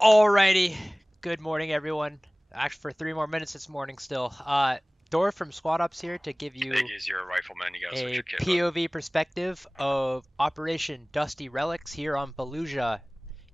Alrighty. Good morning, everyone. Actually, for three more minutes, it's morning still. Uh, Dorf from Squad Ops here to give you Iggy's you're a rifleman. You a your kit. up. POV perspective of Operation Dusty Relics here on Fallujah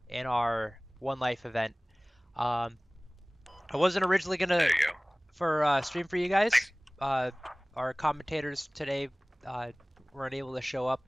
in our One Life event. Um, I wasn't originally gonna go. for uh, stream for you guys. Uh, our commentators today uh, weren't able to show up,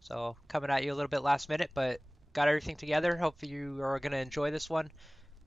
so coming at you a little bit last minute, but got everything together. Hopefully you are gonna enjoy this one.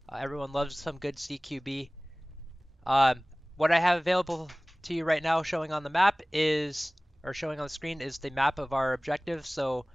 Uh, everyone loves some good CQB. Um, what I have available to you right now, showing on the map is, or showing on the screen, is the map of our objective. So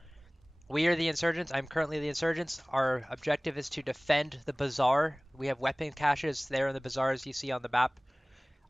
we are the insurgents. I'm currently the insurgents. Our objective is to defend the bazaar. We have weapon caches there in the bazaar, as you see on the map.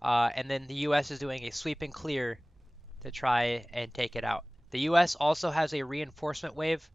Uh, and then the U.S. is doing a sweep and clear to try and take it out. The U.S. also has a reinforcement wave,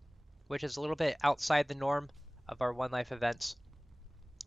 which is a little bit outside the norm of our One Life events.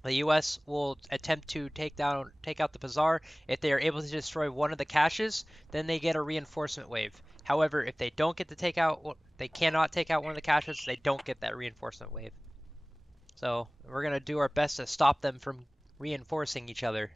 The U.S. will attempt to take down, take out the bazaar. If they are able to destroy one of the caches, then they get a reinforcement wave. However, if they don't get to take out, they cannot take out one of the caches, they don't get that reinforcement wave. So we're gonna do our best to stop them from reinforcing each other.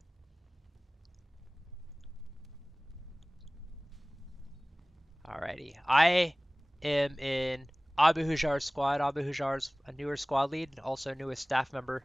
Alrighty, I am in Abu Hujar's squad. Abu Hujar's a newer squad lead, also newest staff member.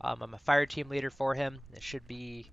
Um, I'm a fire team leader for him. It should be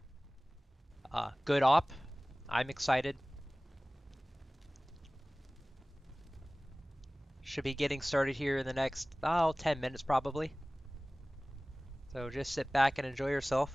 uh, good op. I'm excited. Should be getting started here in the next, oh, 10 minutes probably. So just sit back and enjoy yourself.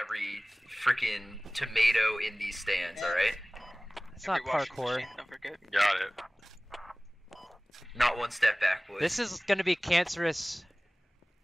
every freaking tomato in these stands, alright? It's not parkour. machine, Got it. Not one step back, boys. This is gonna be cancerous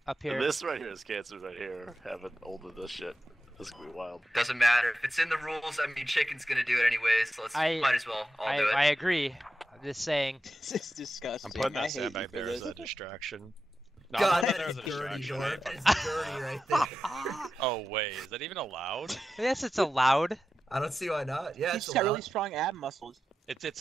up here. This right here is cancer right here. Having old of this shit. This is gonna be wild. Doesn't matter. If it's in the rules, I mean, Chicken's gonna do it anyways, so let's I- might as well all I, do it. I agree. I'm just saying. This is disgusting. I'm putting I that hate sandbag you for there as a distraction. No, God, I'm that there is a dirty, distraction. Dorf. I- That is dirty right there. Oh wait, is that even allowed? Yes, it's allowed. I don't see why not. Yeah, He's it's got really strong ab muscles. It's it's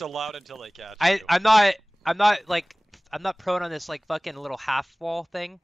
allowed until they catch I you. I'm not I'm not like I'm not prone on this like fucking little half wall thing.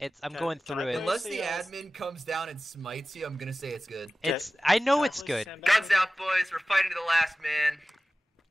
It's I'm Can- going can through I it. Unless the See, uh, admin comes down and smites you, I'm gonna say it's good. It's I know Can it's good. stand Guns out, boys. We're fighting to the last man.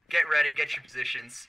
Get ready. Get your positions.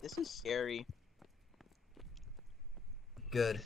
This is scary. Good.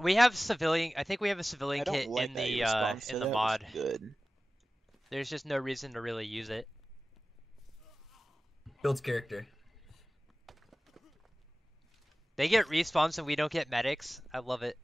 We have civilian. I think we have a civilian kit like in the uh, in the mod. Good. There's just no reason to really use it. Builds character. They get respawns and we don't get medics. I love it.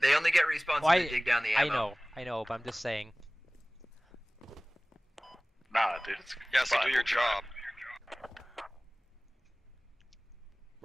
They only get respawns Why- if they dig down the ammo. I know, I know, but I'm just saying. Nah, dude, it's Yeah, so do your we'll do it. job.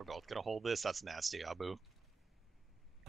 We're both gonna hold this. That's nasty, Abu.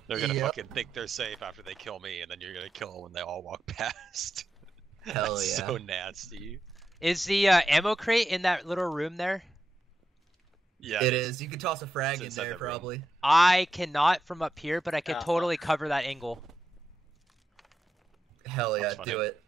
They're gonna Yep. fucking think they're safe after they kill me, and then you're gonna kill them when they all walk past. Hell That's yeah. so nasty. Is the uh, ammo crate in that little room there? Yeah, It is. You could toss a frag in inside there, that room. probably. I cannot from up here, but I can Uh, totally cover that angle. Hell yeah, do it.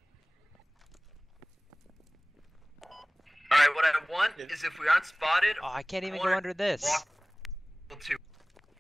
Alright, what I want is if we aren't spotted, Oh, I can't even go under this. walk to.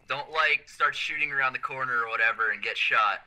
Don't like start shooting around the corner or whatever and get shot.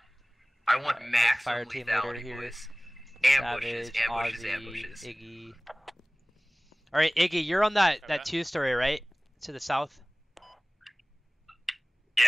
I want Alright, maximum fire team leader lethality, here. boys. Ambushes, Savage, ambushes, Ozzy, ambushes. Iggy. All right, Iggy, you're on that Okay. that two story, right? To the south. Yeah,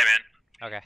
man. Okay.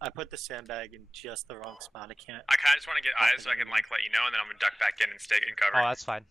I put the sandbag in just the wrong spot. I can't. I kind of just want to get eyes so I can like let you know, and then I'm gonna duck back in and stay in cover. Oh, that's fine.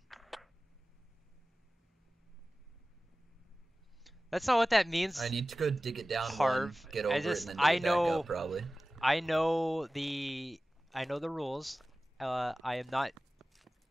That's not what that means. I need to go dig it down, one, Harv, get I over just- it, and then dig I it back know- up, probably. I know the I know the rules. Uh, I am not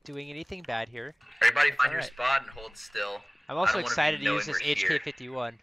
doing anything bad here. Everybody find your Alright. spot and hold still. I'm also don't wanna be excited to use this. HK51.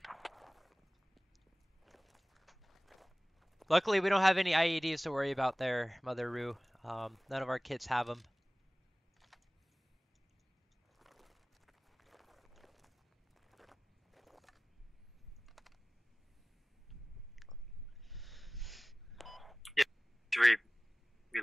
Luckily, we don't have any IEDs to worry about there, Mother Rue. Um, none of our kids have them.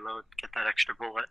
Reload. Get that extra bullet.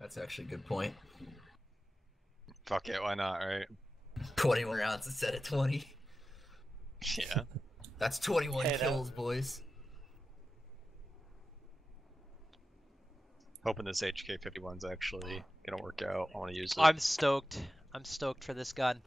That's actually a good point. Fuck it, why not, right? 21 rounds instead of 20. Yeah. That's 21 Hey, that- kills, boys. Hoping this HK51's actually gonna work out. I want to use it. I'm stoked. I'm stoked for this gun.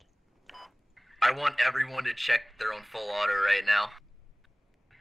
I want everyone to check their own full auto right now.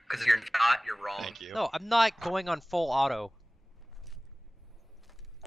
Because if you're not, you're wrong. Thank you. No, I'm not going on full auto.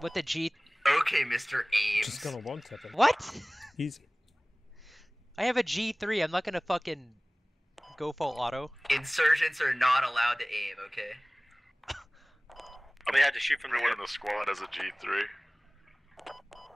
With the G. Okay, Mr. Ames. Just gonna one tap him. What? Easy. I have a G3. I'm not gonna fucking go full auto. Insurgents are not allowed to aim, okay? Oh, they had to shoot from the Everyone in the squad as a G3.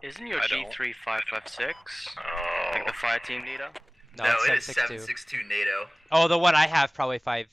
Isn't your I don't. G3 556? Oh. Like the fire team NATO? No, no, it's it is 762. 762 NATO. Oh, the one I have probably five,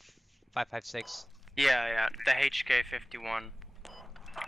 five, five, six. Yeah, yeah. The HK51.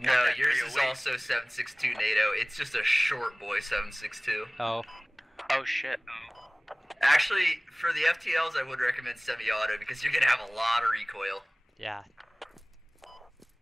No, that yours is away. also 762 NATO. It's just a short boy 762. Oh, Oh shit. Actually, for the FTLs, I would recommend semi-auto because you're gonna have a lot of recoil. yeah.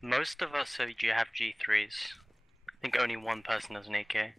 Most of us uh, have, you have G3s. I think only one person has an AK.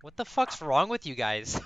What the fuck's wrong with you guys?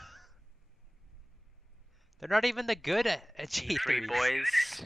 They're not even the good at, at G3 G3s. boys.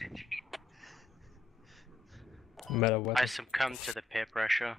Meta I weapon. succumb to the peer pressure.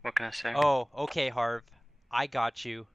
What can I say? Oh, okay, Harv. I got you.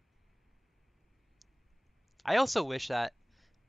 I also wish that.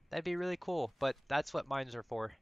That'd be really cool, but that's what mines are for.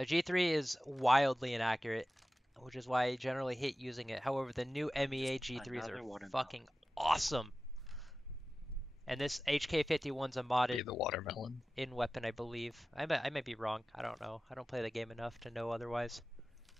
A G3 is wildly inaccurate, which is why I generally hate using it. However, the new MEA G3s another are fucking awesome. And this HK51's a Be modded the watermelon. in weapon, I believe. I might, I might be wrong. I don't know. I don't play the game enough to know otherwise.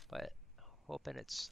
But hoping it's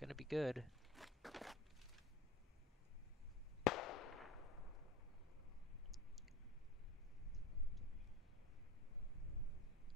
gonna be good.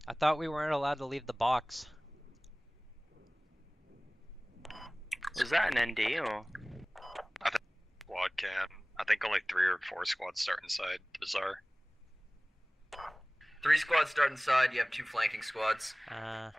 I thought we weren't allowed to leave the box. Was that an ND or? Squad can. I think only three or four squads start inside the bazaar. Three squads start inside. You have two flanking squads. Uh,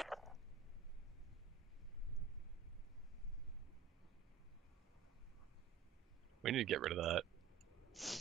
We need to get rid of that.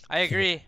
I agree.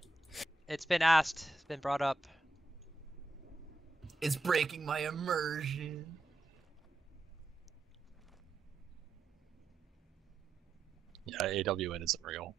it's been asked. It's been brought up. It's breaking my immersion. Yeah, AWN isn't real.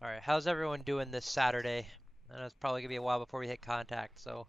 All right, how's everyone doing this Saturday? I know it's probably gonna be a while before we hit contact, so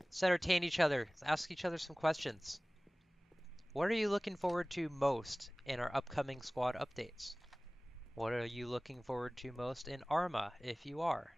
let's entertain each other. Let's ask each other some questions. What are you looking forward to most in our upcoming squad updates? What are you looking forward to most in Arma, if you are?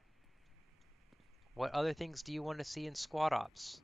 What other things do you want to see in squad ops?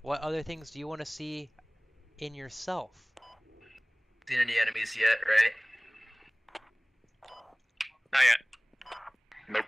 What other things do you want to see in yourself? Seen any enemies yet, right? Not yet. Nope.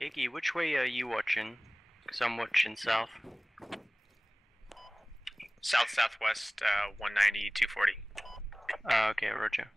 Iggy, which way are you watching? Because I'm watching south. South southwest, uh, 190, 240. Uh, okay, Roger.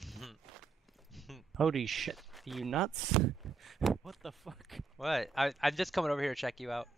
Holy shit. Are you nuts? what the fuck? What? I, I'm just coming over here to check you out.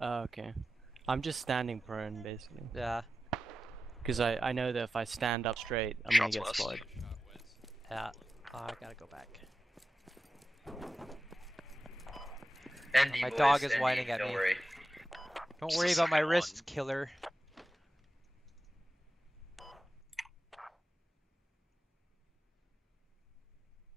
Oh, okay. I'm just standing prone, basically. Yeah, Because I, I know that if I stand up straight, I'm Shots gonna get west. spotted. yeah. Oh, I gotta go back. ND My boys, dog is ND, whining at don't me. Worry. Don't worry about my wrist, killer.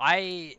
I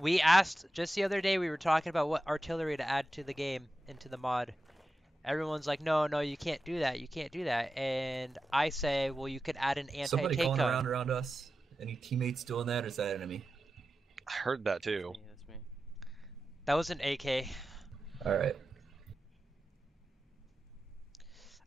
we asked just the other day we were talking about what artillery to add to the game into the mod. Everyone's like, no, no, you can't do that. You can't do that. And I say, well, you could add an anti-tank calling gun. around around us. Any teammates doing that, or is that enemy? I heard that too. Yeah. That was an AK. All right.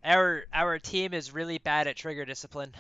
Our our team is really bad at trigger discipline.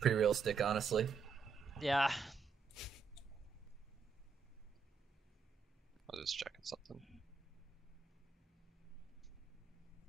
Pretty realistic, honestly. Yeah. I was just checking something.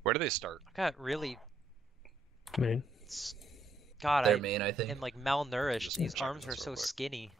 Where do they start? I got really Main. s- God, Their I main, I think. And like malnourished. These arms this are so real quick. skinny.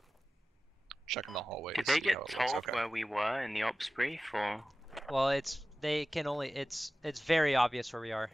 Checking the hallway. Did they get how it looks. told Okay. where we were in the ops brief, or Well, it's they can only it's it's very obvious where we are.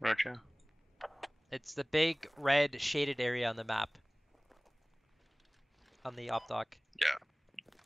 Roger? It's the big red shaded area on the map. On the op dock.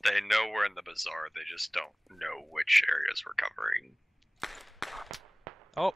They know we're in the bazaar. They just don't know which areas we're covering. Oh,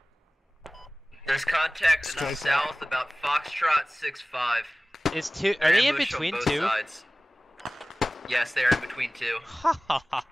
There's contact to the Straight south about Foxtrot 6-5. is two? They're they in between two? Sides. Yes, they are in between two. Ha ha ha.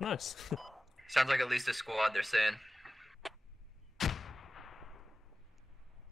Nice. Sounds like at least a squad. They're saying.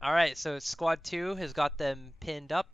All right, so squad two has got them pinned up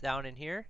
down in here.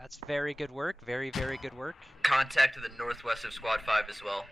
That's very good work. Very very good work. Contact to the northwest of Squad 5 as well.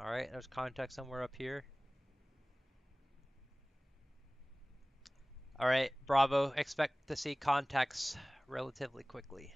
All right, there's contact somewhere up here. All right, Bravo. Expect to see contacts relatively quickly.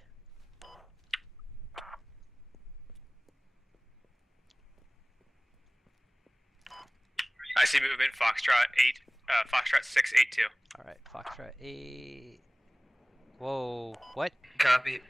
I see movement. Foxtrot eight. Uh, Foxtrot six eight two. All right, Foxtrot eight. Whoa, what? Copy.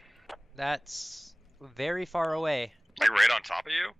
That's very far away. Like right on top of you?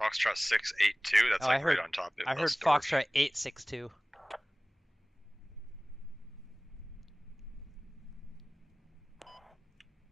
Foxtrot 682, that's Oh, I like heard- right on top of I heard us doors. Foxtrot eight six two.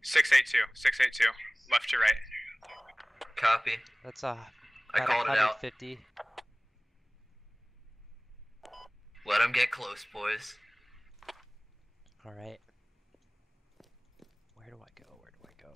Six eight two. Six eight two. Left to right. Copy. That's uh, I about called it out. 150. Let them get close, boys. All right. Where do I go? Where do I go?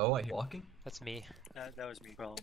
Oh, I hear walking. That's me. That, that was me, bro.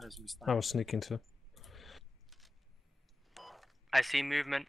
That was me. I was sneaking too. I see movement.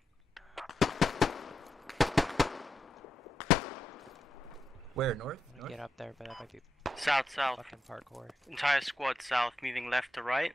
Where north? North? get up there, but that might be South south. fucking parkour. Entire squad south, moving left to right.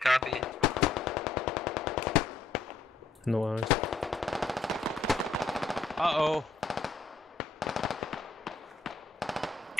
Copy. No eyes. Uh oh.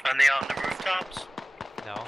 Are they on the rooftops? No. No,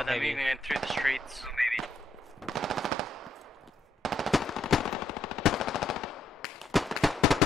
Oh, they're maybe. moving in through the streets.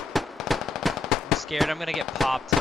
I'm scared I'm gonna get popped.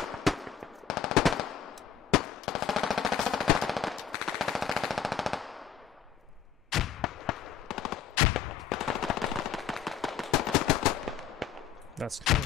That's close.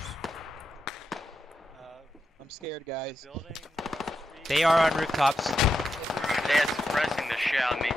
Uh, I'm scared, guys. They are on rooftops. They're suppressing the shit out of me.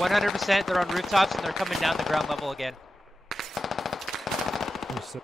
100% they're on rooftops and they're coming down the ground level again.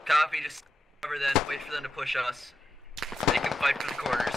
Copy. Just cover then. Wait for them to push us. They can fight for the corners.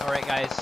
Alright, guys.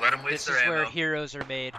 Let them waste This their is where heroes are made.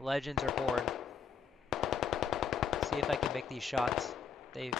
Legends are born. See if I can make these shots. They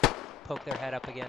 poke their head up again.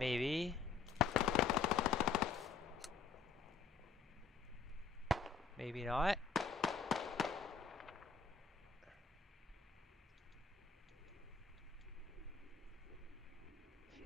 Maybe. Maybe not.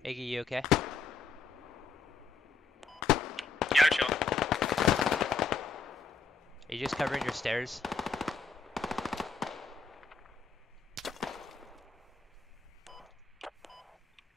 Iggy, you okay? Yeah, I'm chilling. Are you just covering your stairs?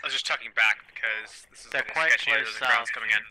I was just tucking back because this is They're quite sketchy. close There's the crowds uh, coming in.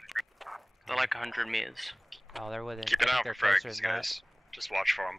They're like 100 meters. Oh, they're within. Keep I an eye out they're for closer fragments, that. guys. Just watch for them.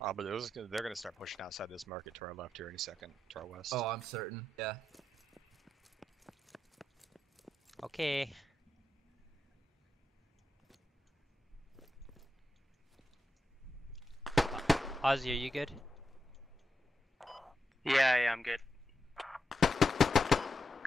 Uh, but those, they're gonna start pushing outside this market to our left here any second, to our west. Oh, I'm certain. Yeah. Okay. Ozzy, are you good? Yeah, yeah, I'm good.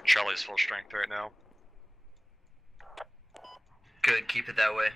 Charlie's full strength right now. Good, keep it that way.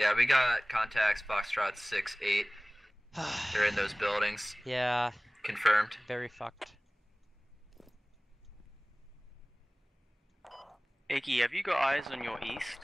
Yeah, we got contacts, Foxtrot 6, 8. They're in those buildings. yeah, Confirmed. very fucked. Iggy, have you got eyes on your east?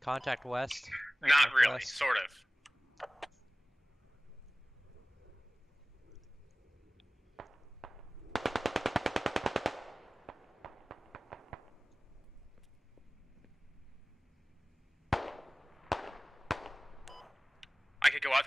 Contact west. Not really, Northwest. sort of.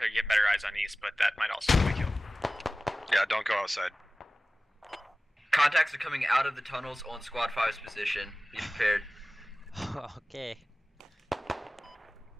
There and get better eyes on east, but that might also be kill. Yeah, don't go outside. Contacts are coming out of the tunnels on Squad 5's position. Be prepared. okay.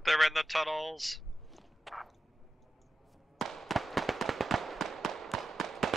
They're in the tunnels.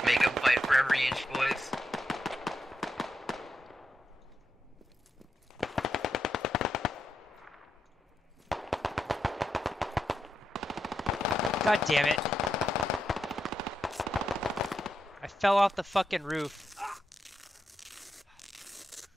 Make them fight for every inch, boys. God damn it. I fell off the fucking roof.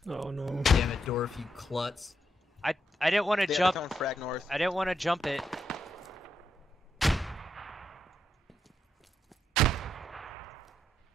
Oh no. Damn it, Dorf, you klutz. I I didn't want to jump. to come frag north. I didn't want to jump it.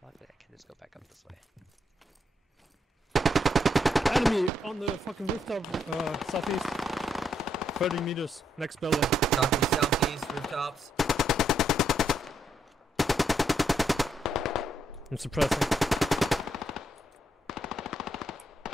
Luckily, I can just go back up this way. Enemy on the fucking rooftop, uh, southeast. 30 meters, next building. Copy southeast rooftops. I'm suppressing.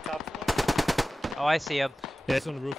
Top floor. Oh, I see him. Yeah, it's on the roof.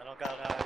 I don't got eyes.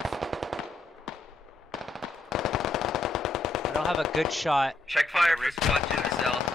I don't have a good shot. Check fire for Squad 2 to the south.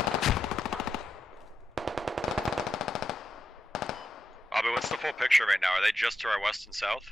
Bobby, what's the full picture right now? Are they just to our west and south?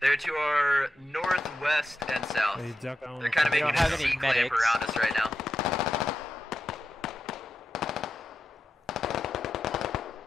They're to our northwest and south. They duck down. They're kind of We making don't a have any C clamp medics. around us right now.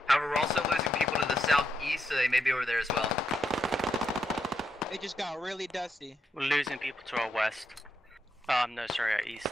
However, we're also losing people to the southeast, so they may be over there as well. It just got really dusty. We're losing people to our west. Um, no, sorry, our east.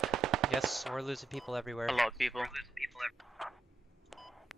Yes, we're losing people everywhere. A lot of people.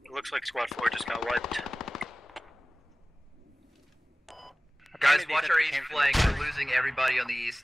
It looks like Squad 4 just got wiped. Guys, watch our east flank. We're losing everybody on the east.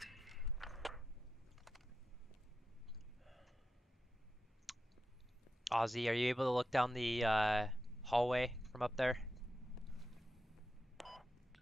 Ozzy, are you able to look down the uh, hallway from up there?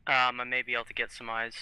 Um, I may be able to get some eyes.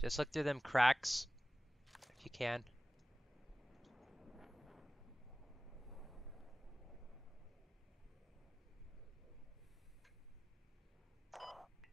Just look through them cracks, if you can.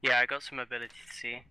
Yeah, I got some ability to see.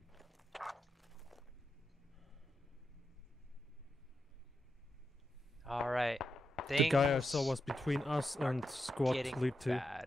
All right. The guy I saw was between us and squad getting lead 2. bad.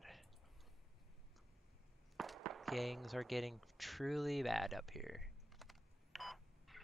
Gangs are getting truly bad up here.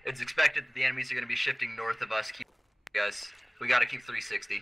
It's expected that the enemies are going to be shifting north of us. Keep guys. We got to keep 360.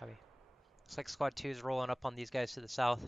Copy. Looks like Squad 2 is rolling up on these guys to the south.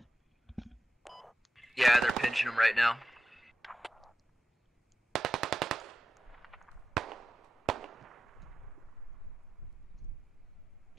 Yeah, they're pinching them right now.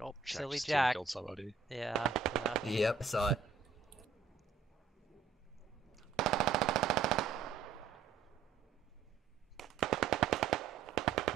Oh, Jack silly Jack. Killed somebody. Yeah. yeah. Yep, saw it.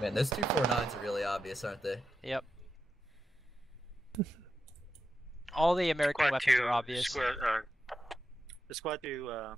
Man, those two four nines are really obvious, aren't they? Yep. All the American Squad weapons 2, are obvious. Squad, uh, the Squad 2, uh,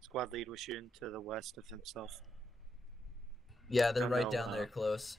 squad lead was shooting to the west of himself. Yeah, they're right no, down uh, there close.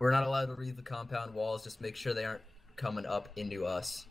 We're not allowed to read the compound walls, just make sure they aren't coming up into us.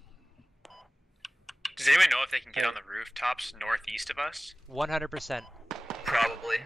Does anyone know if they can get on the rooftops northeast of us? 100%. Probably.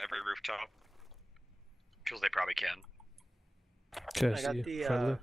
Every rooftop. Because they probably can. Okay, I got see, the friendly. uh,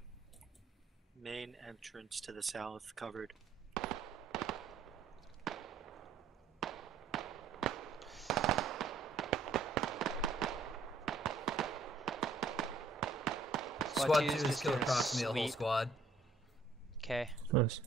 main entrance to the south covered. Squad two two's has just killed doing a approximately a whole squad. Okay. Nice.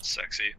Sexy.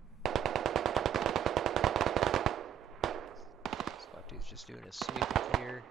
Squad two's just doing a sweep and clear.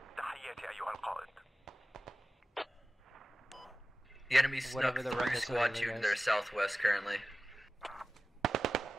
The enemy snuck Whatever the through ruckus squad two there, to their southwest currently.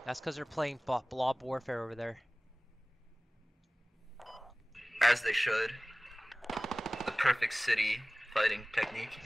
That's because they're playing blob warfare over there. As they should. The perfect city fighting technique.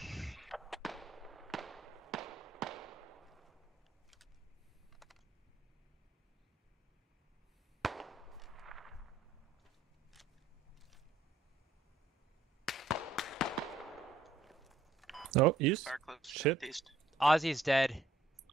Oh, east. Shit. Southeast. Ozzy's dead.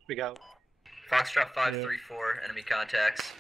We got Foxtrot 534, enemy contacts.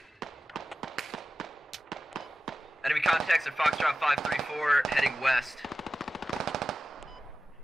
Enemy contacts at Foxtrot 534 heading west.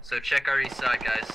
So check our east side, guys.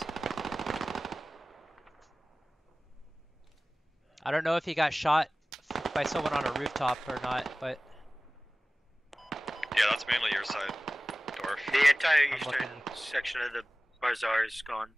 I don't know if he got shot by someone on a rooftop or not, but Yeah, that's mainly your side, Dorf. the entire I'm eastern looking. section of the bazaar is gone.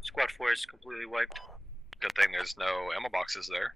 Squad four is completely wiped. Good thing there's no ammo boxes there.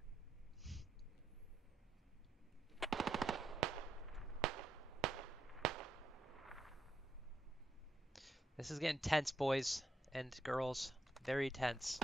this is getting tense, boys and girls. Very tense.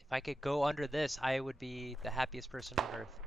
If I could go under this, I would be the happiest person on earth.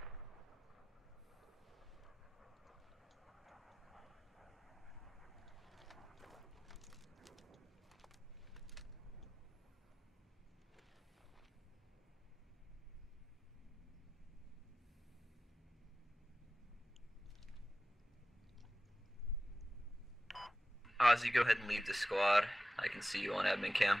Ozzy, go ahead and leave the squad. I can see you on admin cam.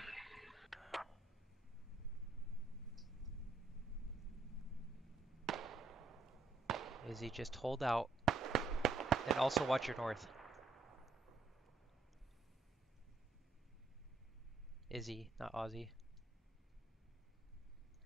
Is he just hold out? And also watch your north. Izzy, not Ozzy.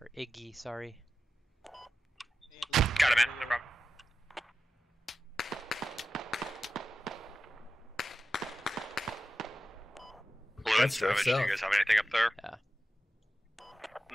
Or Iggy, sorry. Got him in. No problem. Blue and That's Savage, do yourself. you guys have anything up there? Yeah.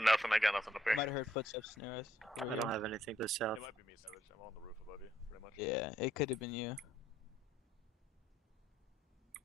Nothing, I got nothing up here. Might have heard footsteps near us. I don't here. have anything to the south. It might be me, Savage. I'm on the roof above you, pretty much. Yeah, it could have been you.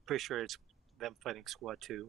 Pretty sure it's them fighting squad two.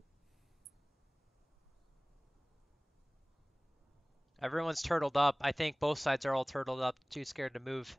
Everyone's turtled up. I think both sides are all turtled up, too scared to move.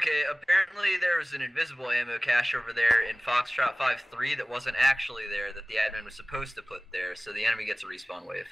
Okay, apparently there was an invisible ammo cache over there in Foxtrot 5-3 that wasn't actually there that the admin was supposed to put there, so the enemy gets a respawn wave.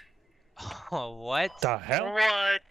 Oh, what? The hell? What?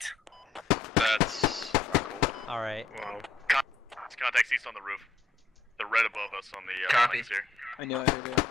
That's not cool. Alright. Wow. It's contacts east on the roof. The red above us on the uh, Copy. here. I knew I heard it.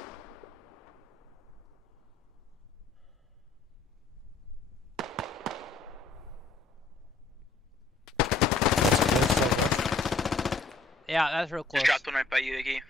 Yeah, that's real close. Just dropped one right by you, Iggy.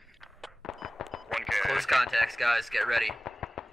1K. Close contacts, guys. Get ready.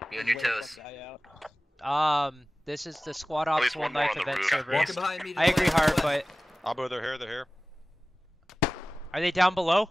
Be on your toes. fuck guy out. Um, this is the Squad Ops One one Life on event roof. server. Walking behind me. to I agree, left, Hard, west. but Abu, they're here, they're here. are they down below?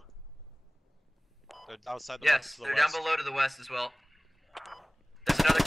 They're outside the Yes, west, the they're west. down below to the west as well. There's another.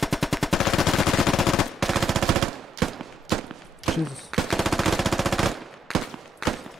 Jesus.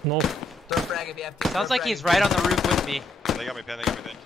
No. Throw frag if you have to. Sounds throw like frag he's right on the roof with me. They got me pinned, they got me pinned.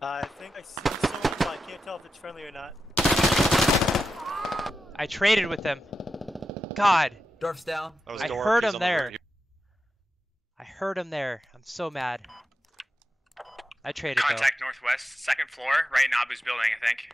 I think I see someone, but I can't tell if it's friendly or not. I traded with them. God, to. Dorf's down. Was I Dorf, heard he's him on the there. I heard him there. I'm so mad. I traded though. Contact northwest, second floor, right in Abu's building, I think.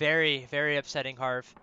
Very, very upsetting, Harv.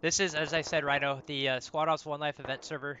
This is, as I said, Rhino, the uh, Squad Ops One Life event server.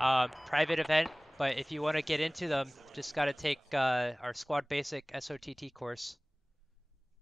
Um, private event, but if you want to get into them, just got to take uh, our Squad Basic SOTT course.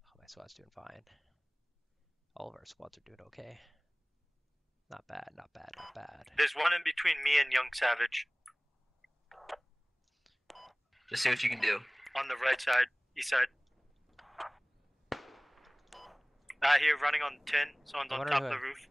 Oh, my squad's doing fine. All of our squads are doing okay. Not bad, not bad, not bad. There's one in between me and Young Savage Just see what you can do. on the right side, east side. Out here running on 10, someone's oh, on top of the roof.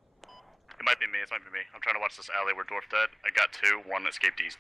It might be me. It might be me. I'm trying to watch this alley where Dorf dead. I got two. One escaped east.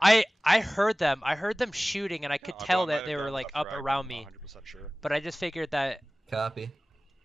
I I heard them. I heard them shooting, and I could oh, I'll tell that they were like up up frag, around I'm me. 100% sure. But I just figured that Copy.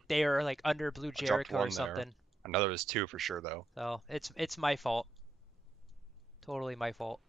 they were like under Blue dropped Jericho or one there. something. I know there was two for sure though. So it's it's my fault. Totally my fault.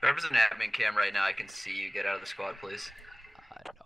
Whoever's an admin cam right now, I can see you. Get out of the squad, please. I don't know.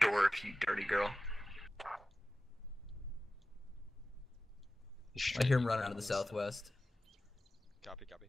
Dork, you dirty girl. I hear him running out of the southwest. Copy, copy.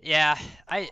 Yeah, I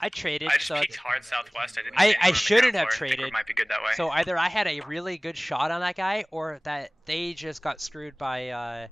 I traded. I just so peeked it's- hard southwest. I didn't. I, I anyone on the shouldn't have floor. Think we traded. Might be good that way. So either I had a really good shot on that guy, or that they just got screwed by. Uh,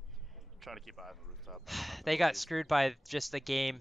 Trying to keep eye on the rooftop. they got screwed by just the game,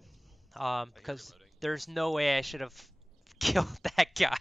um, because there's no way I should have killed that guy.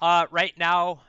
uh, right now,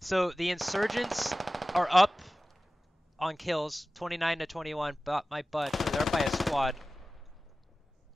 so the insurgents are up on kills, 29 to 21, but my butt. They're up by a squad,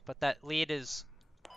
but that lead is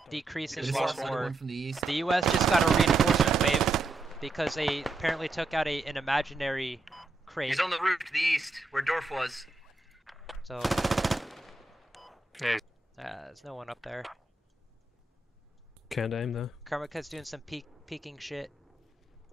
decreasing Just more and more. from the east. The U.S. just got a reinforcement wave because they apparently took out a, an imaginary crate. He's on the roof to the east, where Dorf was. So, Yeah. Uh, there's no one up there. Can't aim there. Karmaka's doing some peek peeking shit.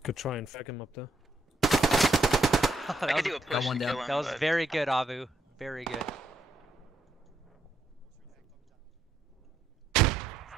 Could try and fag him up there. that I was, could do a push one down. him, that was but- very good, Abu. Very good.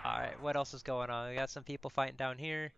Alright, what else is going on? We got some people fighting down here.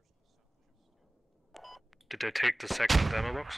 Did they take the second demo box?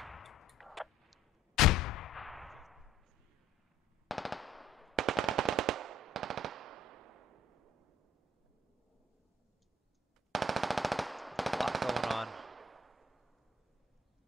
A lot going on.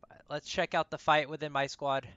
But let's check out the fight within my squad.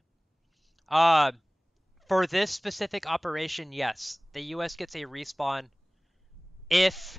Uh, for this specific operation, yes, the U.S. gets a respawn if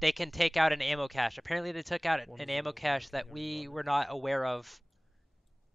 they can take out an ammo cache. Apparently, they took out an- an ammo cache that we were not aware of.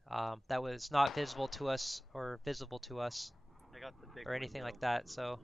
Um, that was not visible to us or visible to us I got the big or anything like that. So.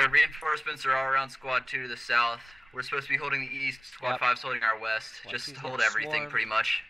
Their reinforcements are all around Squad 2 to the south. We're supposed to be holding the east. Squad Yep. 5's holding our west. Squad Just hold everything swarmed. pretty much.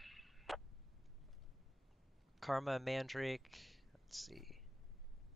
Karma, Mandrake. Let's see.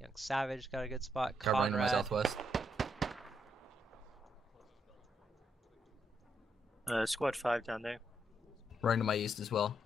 Young Savage got a good spot. Car running to my southwest. Uh, squad five down there. Running to my east as well.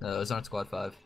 No, those aren't Squad 5.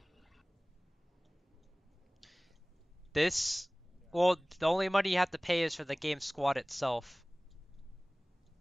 This, well, the only money you have to pay is for the game squad itself.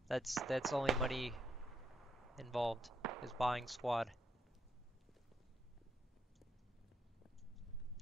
That's that's only money involved is buying squad.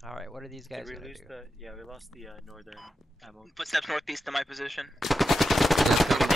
All right, what are these guys Did we gonna lose do? the? Yeah, we lost the uh, northern ammo. Footsteps northeast of my position.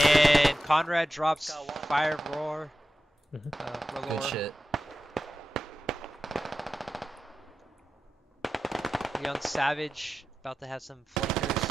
And Conrad drops fire roar. Mhm. Uh, Good shit. Young Savage about to have some flankers.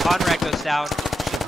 Conrad goes down,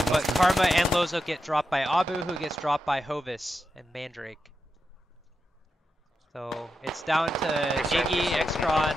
but Karma and Lozo get dropped by Abu, who gets dropped by Hovis and Mandrake. So it's down to Iggy, Extron,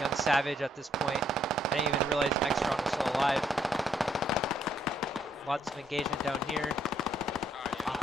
Young Savage at this point. I didn't even realize Extron was still alive. Lots of engagement down here. Uh,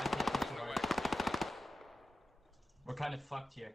We're kind of fucked here.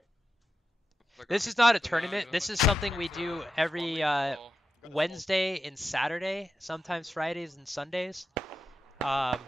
This is not a tournament. This is something we do every uh, Wednesday and Saturday, sometimes Fridays and Sundays. Um,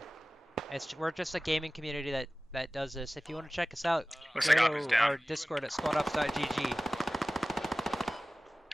it's we're just a gaming community that that does this. If you want to check us out, Looks go like to our Discord at squadops.gg.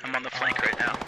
I'm on the flank right now.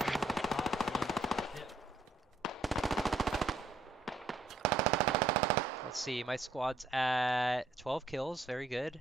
Let's see, my squad's at 12 kills, very good.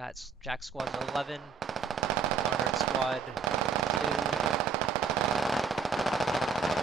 That's Jack squad's 11. Conrad squad 2.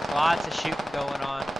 Lots of shooting going on.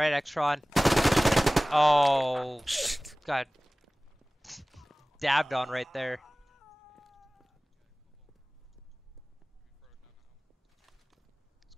All right, Extron. Oh, got dabbed on right there.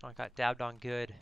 Extron got dabbed on good.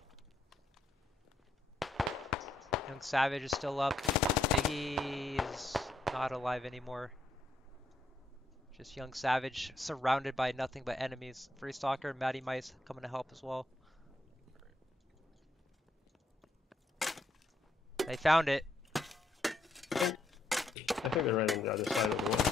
Young Savage is still up. Iggy is not alive anymore. Just Young Savage surrounded by nothing but enemies. Free Stalker, Matty Mice coming to help as well. They found it. I think they're right on the other side of the woods.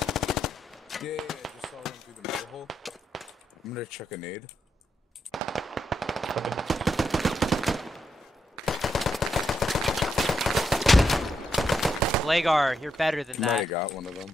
Yeah, yeah, yeah, I just saw one through the middle hole. I'm gonna check a nade. Blagar, you're better than Might that. have got one of them.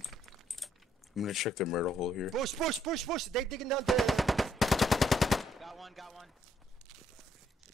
I'm gonna check the myrtle hole here. Push, push, push, push. They digging down the. Got one, got one.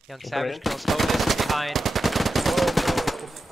Young Go Savage in. kills Hovis behind. Oh,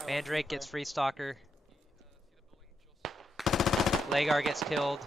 Mandrake gets Free Stalker. Lagar gets killed.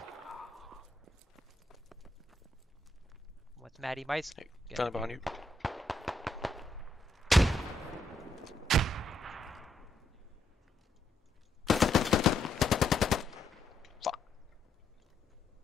What's Matty Mice? get? Down behind you.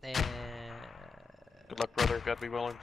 And Good luck, brother. Gotta be willing.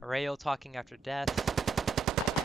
Areo talking after death.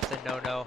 It's a no-no.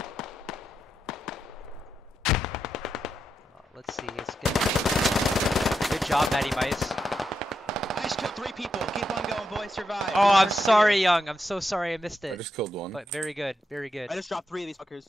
Let's see. It's good. Good job, Matty Mice. I just killed three people. Keep on going, boys. Survive. Oh, I'm persevere. sorry, Young. I'm so sorry I missed it. I just killed one. But very good. Very good. I just dropped three of these fuckers.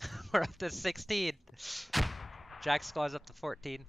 We're up to 16. Jack squad's up to 14.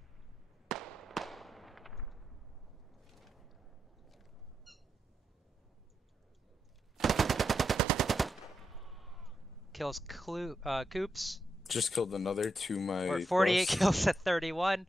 Kills Clu uh, Coops. Just killed another to my. Or 48 left. kills at 31.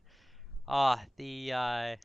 Ah, the uh,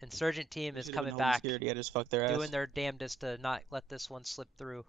insurgent team is coming back, security, I just fucked their doing ass. their damnedest to not let this one slip through.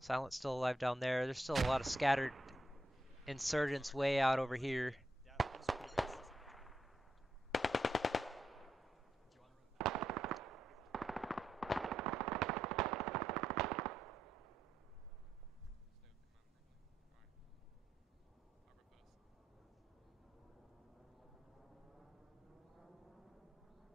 Silent's still alive down there. There's still a lot of scattered insurgents way out over here.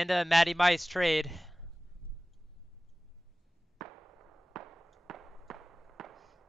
Landa and Matty Mice trade.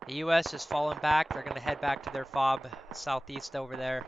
The US is falling back. They're going to head back to their fob southeast over there.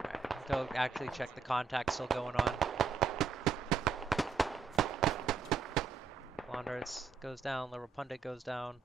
Alright, go actually check the contact still going on. Wanderers goes down, Little Pundit goes down.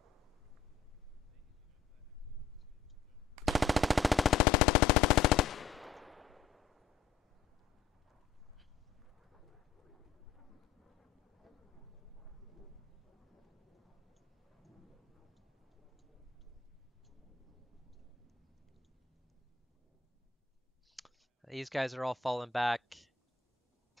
These guys are all falling back. I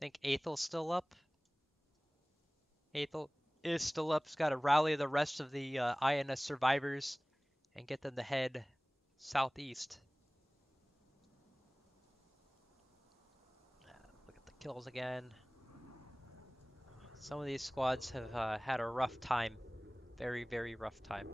think Athel's still up. Athel is still up. He's got to rally the rest of the uh, INS survivors and get them to head southeast. Uh, Look at the kills again. Some of these squads have uh, had a rough time. Very, very rough time.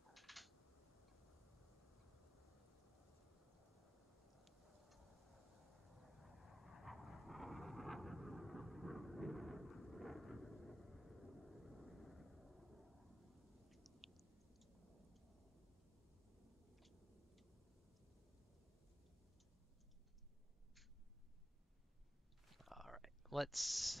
Let's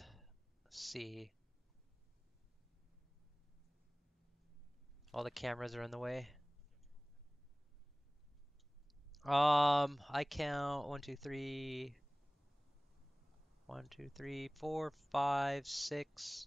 see. All the cameras are in the way. Um, I count one, two, three, one, two, three, four, five, six,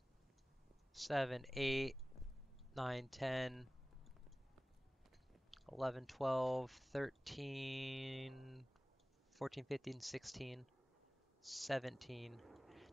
seven, eight, nine, ten, eleven, twelve, thirteen, fourteen, fifteen, sixteen, seventeen.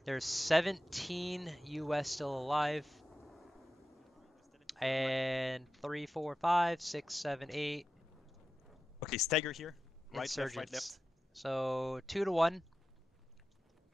There's 17 US still alive. And three, four, five, six, seven, eight. Okay, stagger here. Right, left, right, left. So two to one,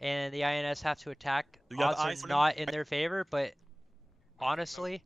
and the INS have to attack. Do you have Odds are not in their favor, but honestly,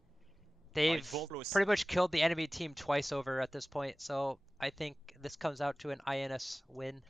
they've pretty much killed the enemy team twice over at this point. So I think this comes out to an INS win.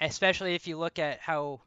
Especially if you look at how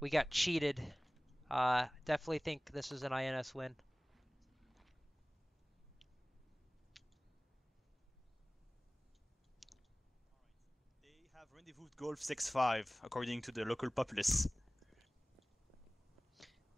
we got cheated. Uh, definitely think this is an INS win. They have rendezvous Golf 6-5, according to the local populace.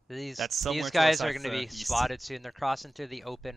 These That's somewhere these guys are going to be east. spotted soon. They're crossing to the open.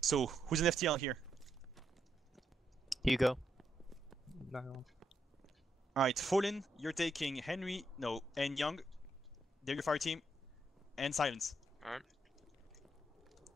So, who's an FTL here? Hugo. Alright, Fallen, you're taking Henry, no, and Young. They're your fire team. And Silence. Alright.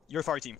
Your fire team.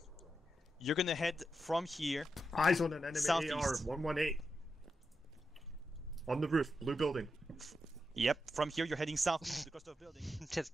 You're gonna head from here. Eyes on an enemy Southeast. AR 118. On the roof, blue building. Yep, from here you're heading south to the coast of building. Just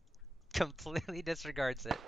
completely disregards it.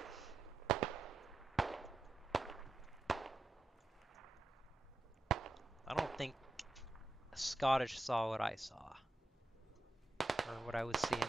I don't think Scottish saw what I saw. Or what I was seeing.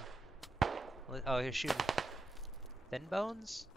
Oh, he's shooting. Thin bones?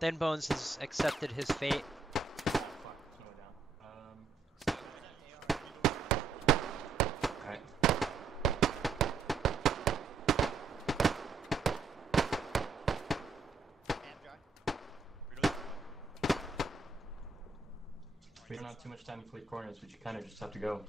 Thin Bones has accepted his fate. We don't have too much time to flip corners, but you kind of just have to go.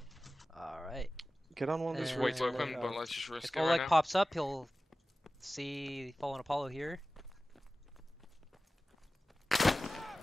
Alright. Get on one of This these wait's roofs, open, uh, but let's just risk If it Oleg right now. pops up, he'll see Fallen Apollo here.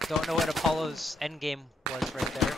Don't know what Apollo's endgame was right there.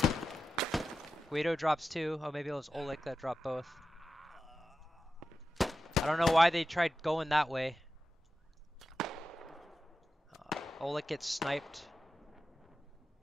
Guido drops two. Oh, maybe it was Oleg that dropped both. I don't know why they tried going that way. Uh, Oleg gets sniped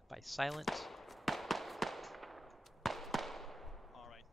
by Silent. Alright.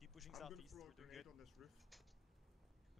Keep pushing southeast. We're doing good. on this roof.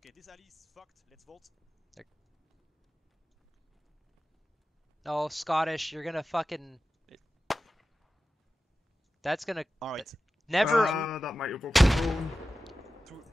Okay, this alley is fucked. Let's vault. Oh, Scottish, you're gonna fucking. That's gonna. Alright. Never. Ah, that might have overthrown.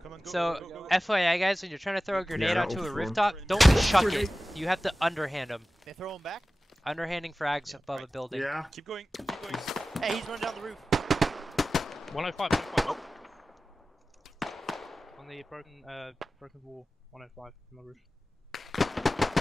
Come on, go, So, go, go, go. FYI, guys, when you're trying to throw a grenade that onto a overthrown. rooftop, don't chuck it. You have to underhand them. They throw him back? Underhanding frags above a building. Yeah. Keep going. Keep going. Hey, he's running down the roof. 105, 105. On the broken, uh, broken wall, 105 on the roof.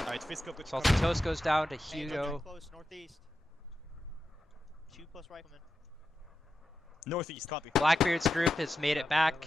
Alright, Fist up with Salty Toast goes down to Hey, they're Hugo. close, northeast. Two plus riflemen. Northeast, copy. Blackbeard's group has made it back.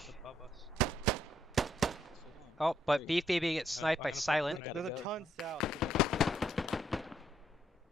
Oh, but Beef Baby gets sniped by I'm gonna put Silent. There's a ton south.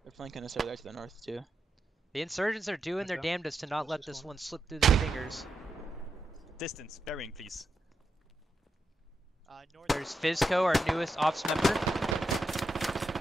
They're flanking us over there to the north too. The insurgents are doing their damnedest to not let this this one? one slip through their fingers. Distance, bearing, please. Uh, north. There's Fizco, our newest ops member.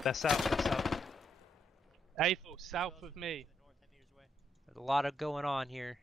They're south, they're south. Eiffel, south of me. North, 10 meters away. There's a lot of going on here.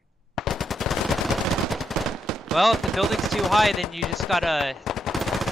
Well, if the building's too high, then you just gotta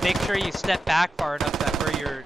make sure you step back far enough that where you're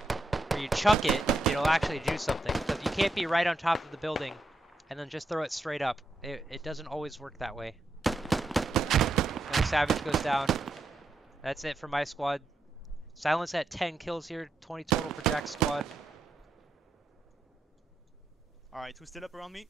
where you chuck it, it'll actually do something. Because you can't be right on top of the building and then just throw it straight up. It, it doesn't always work that way. Savage goes down. That's it for my squad. Silence at 10 kills here, 20 total for Jack's squad. Alright, who's still up around me?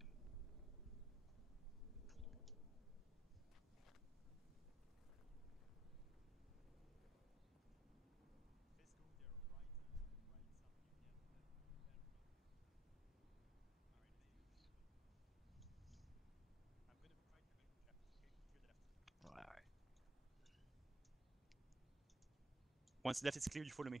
Once left is clear, you follow me.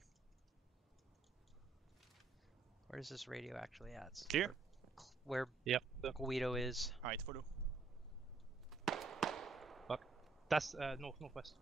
Where's this radio actually at? Clear? Where Yep. Guido is. Alright, follow. Fuck. That's uh, north northwest.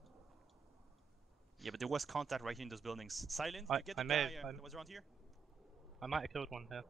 Yeah, but there was contact right here in those buildings. Silent, I- you get I the may guy have- uh, that was around here? I might have killed one here.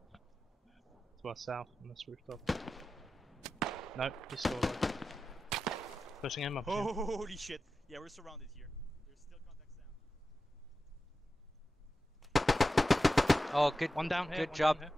To our south on this rooftop. Nope, he's still alive. Pushing him up. Oh, holy shit. Yeah, we're surrounded here. There's still contact sound. Oh, good. One down here, Good one job. down.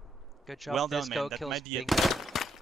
Good job. Well done, Visco man. That kills might be it. Bingo.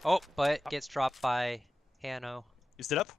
Oh, but gets dropped by Hano. You stood up?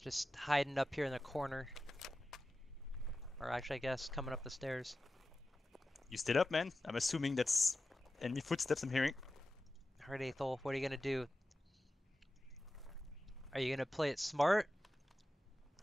Just hiding up here in the corner. Or actually, I guess coming up the stairs. You stood up, man? I'm assuming that's enemy footsteps I'm hearing. Alright, Aethel, what are you gonna do? Are you gonna play it smart?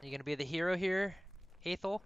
Are you gonna be the hero here, Aethel?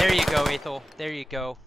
There you go, Ethel. There you go.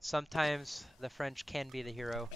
Sometimes the French can be the hero.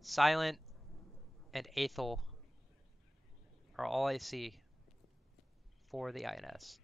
Silent and Aethel are all I see for the INS.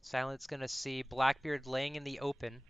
Silent's gonna see Blackbeard laying in the open.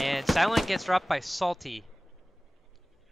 And Silent gets dropped by Salty.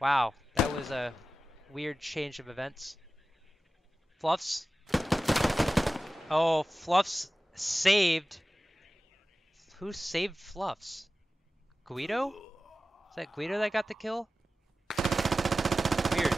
Wow, that was a weird change of events. Fluffs. Oh, Fluffs saved. Who saved Fluffs? Guido? Is that Guido that got the kill? Weird.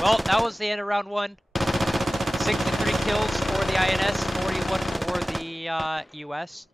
Well, that was the end of round one. 63 kills for the INS, 41 for the uh, US.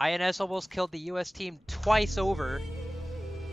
INS almost killed the US team twice over.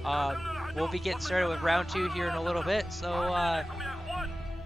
Uh, we'll be getting started with round two here in a little bit, so uh,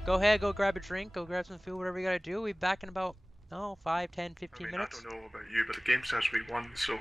go ahead, go grab a drink, go grab some food, whatever you gotta do. We'll be back in about, oh, 5, 10, 15 I mean, minutes. I don't know about you, but the game says we won, so.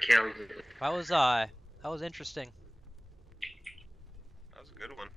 Killed it. That was, uh, that was interesting. That was a good one.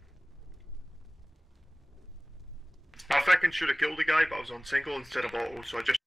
I fucking should have killed the guy, but I was on single instead of auto, so I just.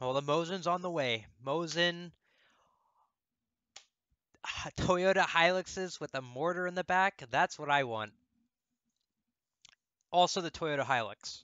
Well, the Mosin's on the way. Mosin, Toyota Hiluxes with a mortar in the back. That's what I want. Also, the Toyota Hilux.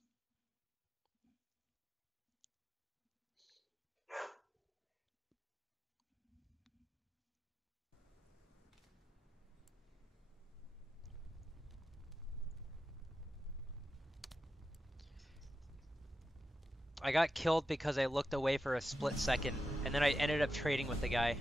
I got killed because I looked away for a split second, and then I ended up trading with the guy.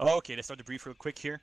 Okay, let's start the brief real quick here.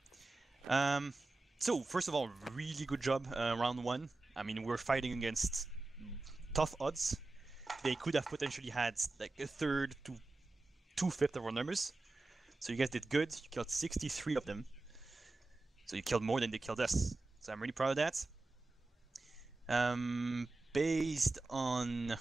Um, so, first of all, really good job uh, round one. I mean, we're fighting against tough odds. They could have potentially had like a third to two-fifth of our numbers. So you guys did good. You killed 63 of them. So you killed more than they killed us. So I'm really proud of that. Um, based on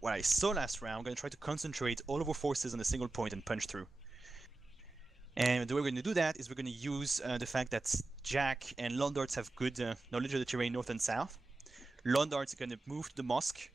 what I saw last round, I'm going to try to concentrate all of our forces on a single point and punch through. And the way we're going to do that is we're going to use uh, the fact that Jack and Londarts have good uh, knowledge of the terrain north and south. Londarts are going to move to the mosque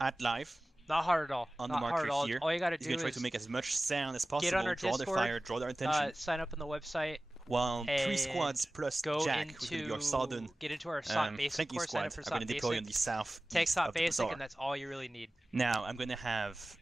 at live. Not hard at all. On Not the hard marker at all. here. All you gotta do to try is to make as much sound as possible, Get on our draw Discord, their fire, draw their attention. Uh, sign up on the website. Well, three squads plus go Jack, who's going to be our southern get into our SOT um, basic flanking course, sign up squad, for are gonna deploy on the south Take SOT basic, and that's all you really need. Now I'm going to have.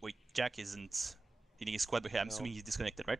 Wait, Jack isn't leading his squad, but I'm No. assuming he's disconnected, right?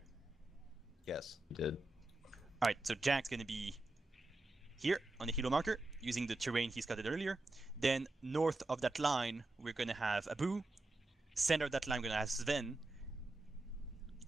Yes, he did. Alright, so Jack's gonna be here on the helo marker, using the terrain he scouted earlier. Then north of that line, we're gonna have Abu. Center of that line, we're gonna have Sven.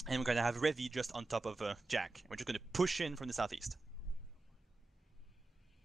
And we're gonna have Revi just on top of uh, Jack. We're just gonna push in from the southeast.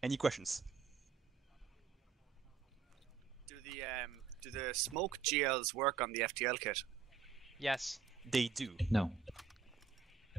Any questions? Do the um, do the smoke GLs work on the FTL kit? Yes. They do. No.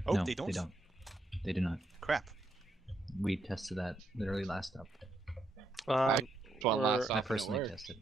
Oh, no, they don't? They don't. They do not. Crap. We tested that literally last up. Um, one last I personally tested.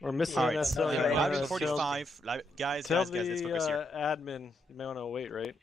We're missing Alright, an SL. uh, you might wanna 1145. Li- guys, Tell, guys, guys, let's the focus here. uh, admin. You may want to wait, right?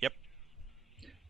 Yep.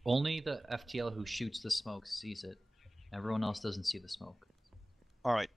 Only the FTL who shoots the smoke sees it. Everyone else doesn't see the smoke. Alright.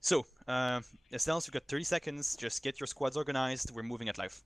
So, uh, Estelle, you've got 30 seconds. Just get your squads organized. We're moving at life.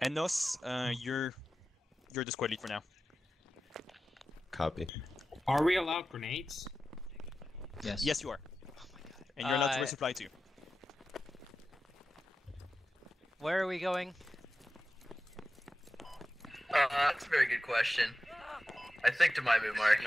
And us, uh, you're you're the squad lead for now. Copy. Are we allowed grenades? Yes. Yes, you are. And you're allowed to Uh, resupply too. Where are we going? Uh, that's a very good question. I think to my move mark.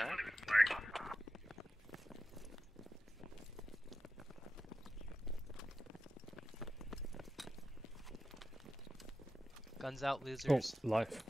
Guns out, Oh, losers. life.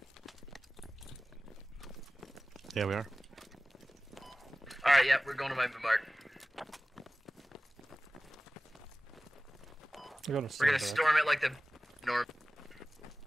Yeah, we are. Alright, yeah, we're going to my move mark. I got a We're gonna storm it like the norm.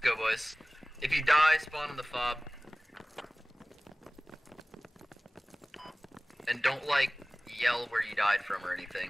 Go, boys. If you die, spawn on the fob. And don't, like, yell where you died from or anything.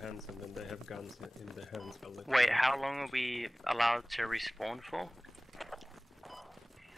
Hands and then they have guns in their hands Wait, how long are we allowed to respawn for?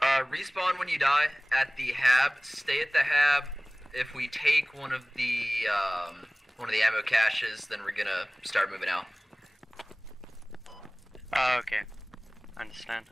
Uh, respawn when you die at the hab. Stay at the hab. If we take one of the, um, one of the ammo caches, then we're gonna start moving out. Oh, okay. Understand.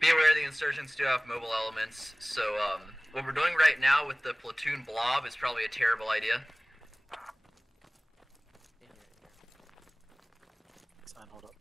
Be aware the insurgents do have mobile elements, so um, what we're doing right now with the platoon blob is probably a terrible idea. Sign, hold up.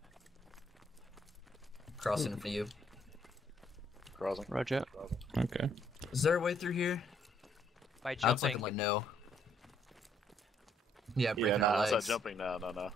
Crossing for you. Crossing. Roger. Okay. Is there a way through here? By jumping. I was jumping. looking like no. Yeah, Yeah, breaking no, our it's not jumping now, no, no.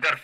I've got a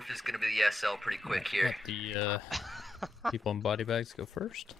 feeling is going to be the SL pretty quick here. Let the uh, people in body bags go first.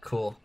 Cool.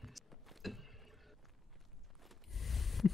we're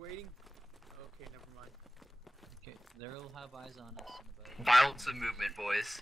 waiting? Okay, never mind. Okay, they'll have eyes on us. Violence of movement, boys.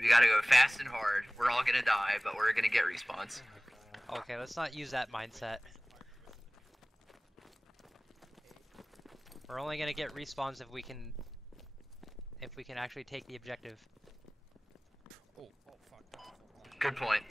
We gotta go fast and hard. We're all gonna die, but we're gonna get respawns. Okay, let's not use that mindset. We're only gonna get respawns if we can, if we can actually take the objective. Oh, oh, fuck. Good point.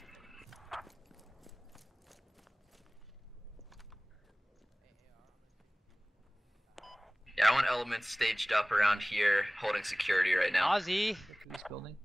Yeah, I want elements staged up around here, holding security right now. Ozzy, This building.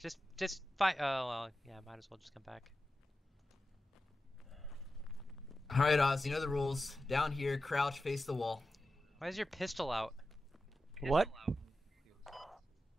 just just fight. Oh well, yeah, might as well just come back. Alright, Oz, you know the rules. Down here, crouch, face the wall. Why is your pistol out? What?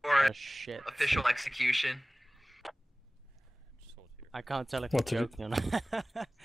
Or Oh shit. official execution. I can't tell if What, you're joking or not.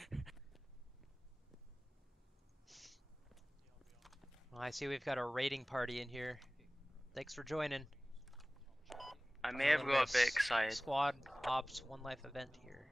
Well, I see we've got a raiding party in here. Thanks for joining. I may have got a bit excited. Squad Ops One Life event here.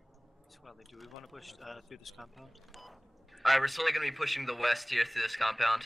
Swelly, do we want to push uh, through this compound? Alright, we're slowly gonna be pushing the west here through this compound.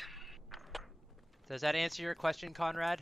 Does that answer your question, Conrad?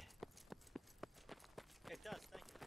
It does, thank you.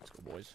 Let's go, boys.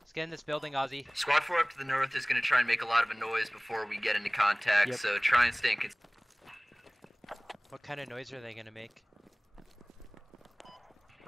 Let's get in this building, Ozzy. Squad 4 up to the north is gonna try and make a lot of a noise before we get into contact, Yep. so try and stay in cons- What kind of noise are they gonna make?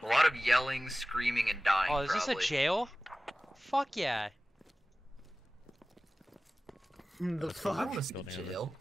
A lot of yelling, screaming, and dying. Oh, is this a jail? Fuck yeah. The I fuck? wanna see jail.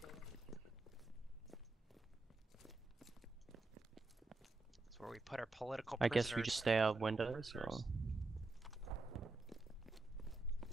That's where we put our political I guess we just stay out of windows or.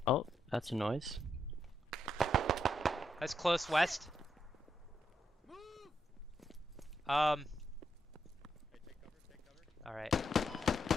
Oh, that's a noise. That's close west. Um. All right.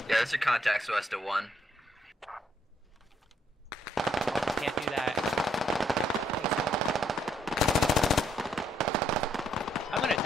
Yeah, those a contact west of one. Can't do that.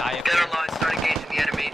I'm gonna die Get here. our line, start engaging the enemy.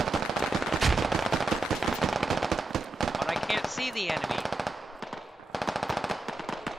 But I can't see the enemy.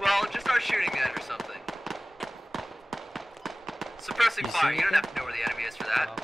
Well, just start shooting that or something. Suppressing You fire, you don't have to know where the enemy is for that. Oh.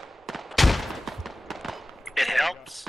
It helps.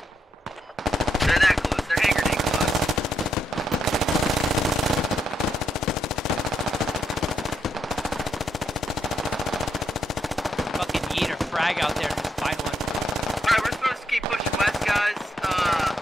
They're that close. They're hand grenade close. Fucking yeet or frag out there and just find one. Alright, we're supposed to keep pushing west, guys. Uh,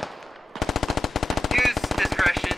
use discretion.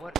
What?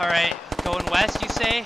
All right, going west, you say?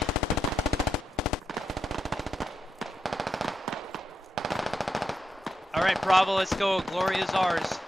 All right, Bravo, let's go. Glory is ours.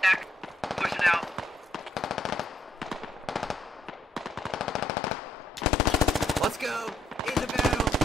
Back, pushing out. Let's go! Into battle!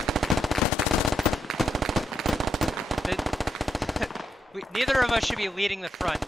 We, neither of us should be leading the front.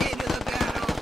Into the battle!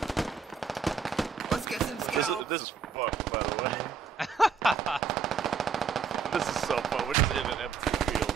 Let's get some This is, scouts! this is fucked, by the way. this is so fun. We're just in an empty field.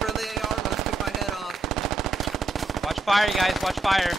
Friendly AR, let's pick my head off. Watch fire, you guys. Watch fire.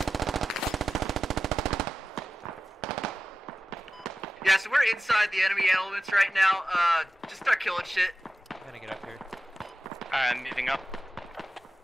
Yeah, so we're inside the enemy elements right now. Uh, just start killing shit. I'm gonna get up here. Alright, I'm moving up.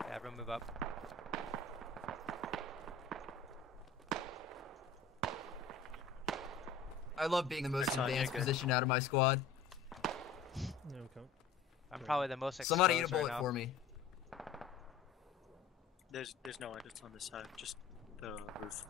Yeah, everyone move up. I love being the most That's advanced good. position out of my squad. Yeah, okay. I'm probably the most exposed Somebody eat a bullet now. for me. There's there's no one. It's on this side. Just the roof.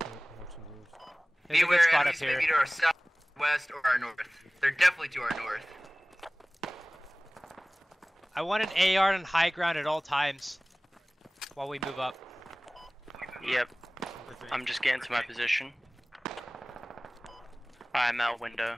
Yeah, watching the roof. There's a good Beware spot up enemies here. maybe to our south, west, or our north. They're definitely to our north. I want an AR on high ground at all times while we move up. Yep. I'm just getting to my position. I'm out window.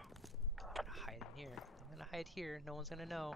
I'm gonna hide in here. I'm gonna hide here. No one's gonna know.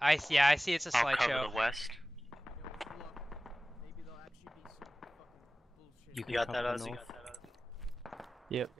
I see. Yeah, I see. It's a I'll cover slideshow. the west. You, You got that, cover Ozzy? north. Yep.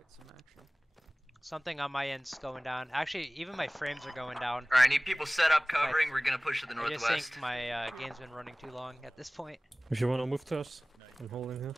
Something on my end's going down. Actually, even my frames are going down. Alright, I need people set up covering. We're gonna push to the I just northwest. think my uh, game's been running too long at this point. If you wanna move to us, I'm holding here.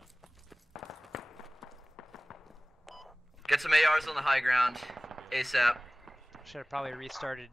Get some ARs on the high ground. ASAP. Should have probably restarted,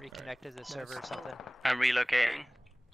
reconnected the server or something. I'm relocating.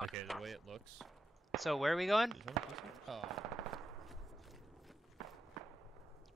Okay, the way it looks. So where are we going? This one, this one? Oh.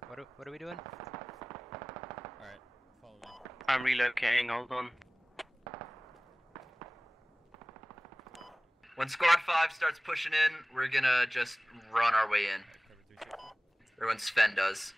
What are, what are we doing? Alright, follow me. I'm relocating. Hold on. When squad 5 starts pushing in, we're gonna just run our way in. Or when Sven does.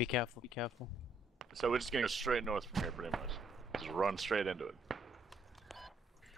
Be careful, be careful. So we're just gonna go straight north from here, pretty much. Just run straight into it.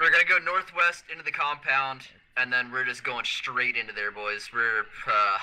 We're gonna go northwest into the compound, and then we're just going straight into there, boys. We're, uh...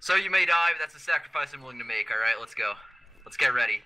So you may die, but that's a sacrifice I'm willing to make, alright? Let's go. Let's get ready.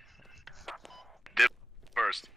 Dip first.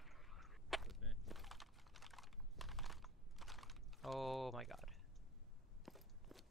Oh my god.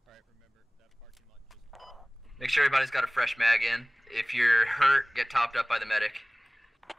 Alright, remember, that parking lot just... Make sure everybody's got a fresh mag in. If you're hurt, get topped up by the medic. I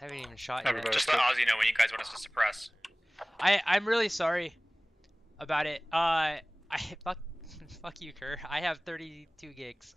haven't even shot yet. Just let Ozzy know when you guys want us to suppress. I I'm really sorry about it. Uh, I fuck fuck you, Kerr. I have 32 gigs.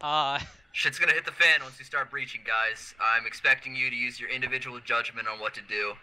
Uh, Shit's gonna hit the fan once you start breaching, guys. I'm expecting you to use your individual judgment on what to do.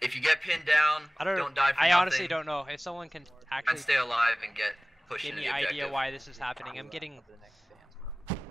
If you get pinned down, I don't. don't die for I nothing, honestly don't know if someone can actually... and stay alive and get pushed give into me the idea objective. why this is happening. I'm getting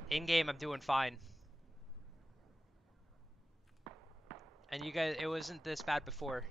in game. I'm doing fine. And you guys, it wasn't this bad before.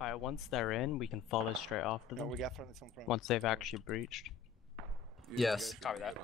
Alright, once they're in, we can follow straight after them. we got friendly from front. Once they've actually breached. Yes. Copy that.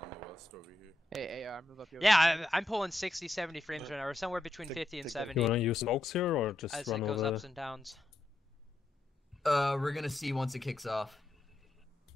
Hey, AR, move up your. Yeah, I, I'm pulling 60, 70 frames right now. We're somewhere between 50 and seventy. You 70 wanna use smokes here or just as run it goes over? ups and downs. Uh, we're gonna see once it kicks off.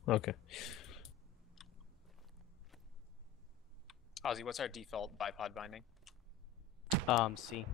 Okay. Ozzy, what's our default bipod binding? Um, C.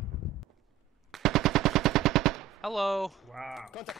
Hello. Wow. That's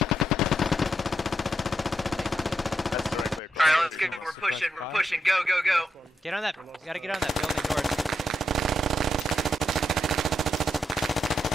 directly across. Alright, let's get. We're pushing. We're pushing. Go, go, go. Get on that. You gotta get on that building north.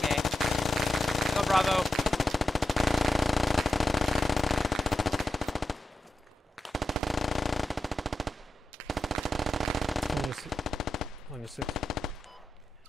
Okay. Go Bravo.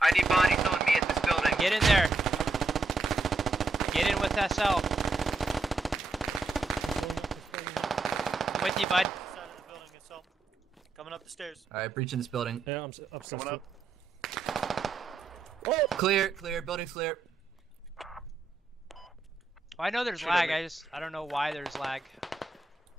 I need bodies on me at this building. Get in there. Get in with SL. I'm with you, bud. Coming up the stairs. Alright, breaching this building. Yeah, I'm upstairs. Coming up. Oh. Clear, clear, building's clear. Well, I know there's Shoot lag, I just, I don't know why there's lag.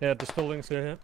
Yeah, this building's here.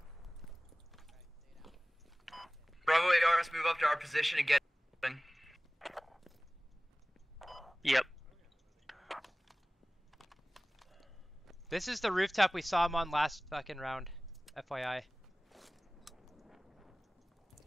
Yeah. Bravo move up to our position and get. Yep. This is the rooftop we saw him on last fucking round. FYI.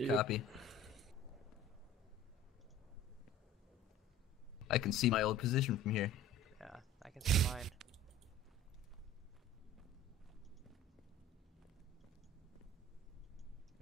Copy. I can see my old position from here. Yeah, I can see mine.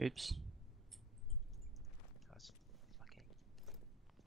Oops. That was fucking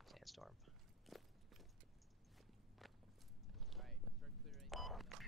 sandstorm.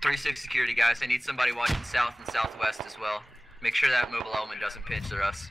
Three six security guys. I need somebody watching south and southwest as well. Make sure that mobile element doesn't pinch their us.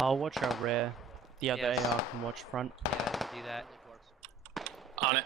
I'll watch our rear. The other Yes. AR can watch front. Yeah, do that. On it.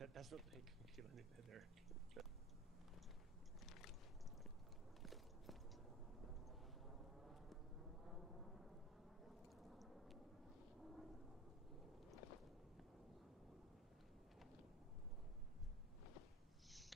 That does not make me feel any better.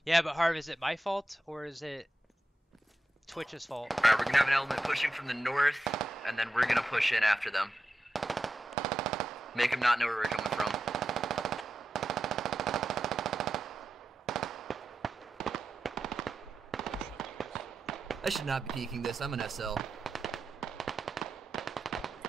Yeah, but Harv, is it my fault or is it Twitch's fault? Alright, we're gonna have an element pushing from the north, and then we're gonna push in after them. Make them not know where we're coming from. I should not be peeking this. I'm an SL.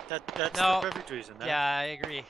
That, that's No. the perfect reason. That, Yeah, I agree.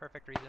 Perfect reason.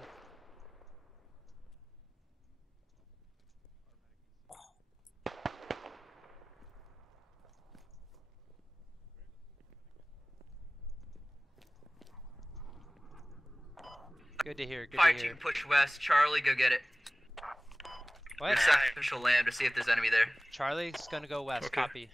Good to hear. Good Fire to hear. team push west. Charlie, go get it. What? We're sacrificial lamb to see if there's enemy there. Charlie's gonna go west. Okay. Copy.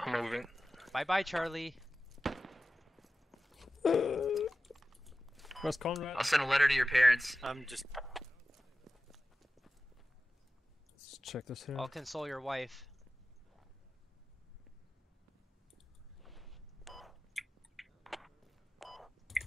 I'm moving. Bye bye, Charlie. Where's Conrad? I'll send a letter to your parents. I'm just. Let's check this here. I'll console your wife.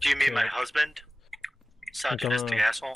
Do you mean my husband? Misogynistic gonna- asshole.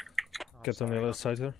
Get on the other side here.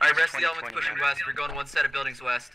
Alright, rest of the elements pushing west. We're going one set of buildings west.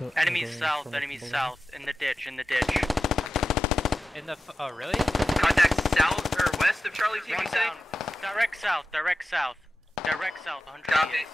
Uh, Enemy I'm south, from the enemy building. south, in the ditch, in the ditch. In the. F oh, really? Contact south or west of Charlie team, One you say? Direct south, direct south. Direct south, 100 Copy. meters.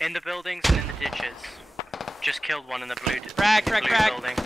In the buildings and in the ditches. Just killed one in the blue, Frag, the frag, blue frag. building.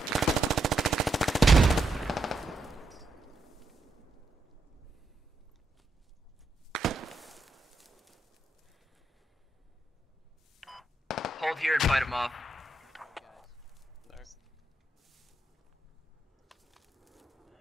Hold here and fight them off.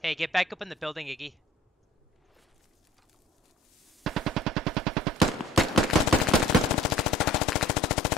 Hey, get back up in the building, Iggy.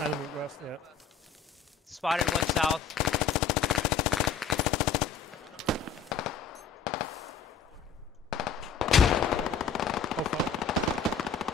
Element west, yeah. Spotted one south. How far?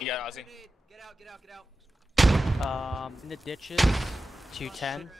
You got Ozzy. Get out, get out, get out. Um, in the ditches, 210.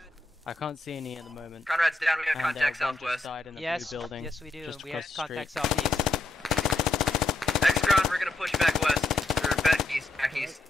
I can't see any at the moment. Conrad's down. We have And, uh, contact southwest. died in the Yes, blue building. yes we do. Just we have contact street. southeast to push back west. Or back east, back east.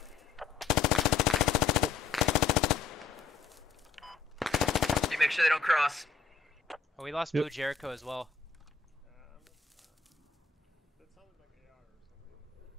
You make sure they don't cross. Oh, we lost yep. Blue Jericho as well.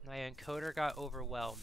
My encoder got overwhelmed.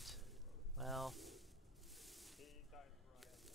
Well,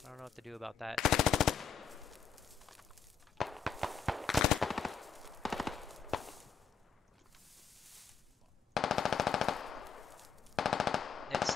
I don't know what to do about that.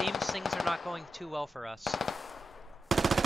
Seems things are not going too well for us.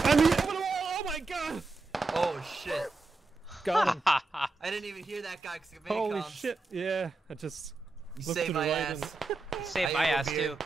I mean, over the wall! Oh my god! Oh shit. Got him. I didn't even hear that guy because the Holy comms. shit! Yeah, I just You looked saved to the my right ass. and Saved I my ass beer. too.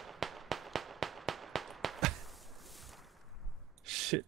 shit.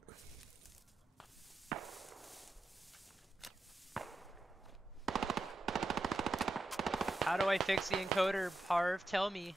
How do I fix the encoder? Harv, tell me.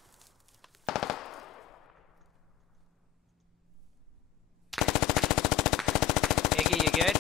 Iggy, you good?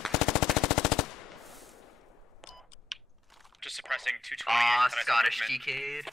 Just suppressing 220. That I saw Scottish movement. decade.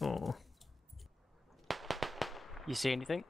Oh, You see anything?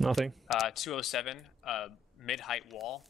nothing. Uh, 207, uh, mid-height wall.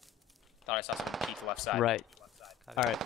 Thought I saw something peek left side. Right. All right.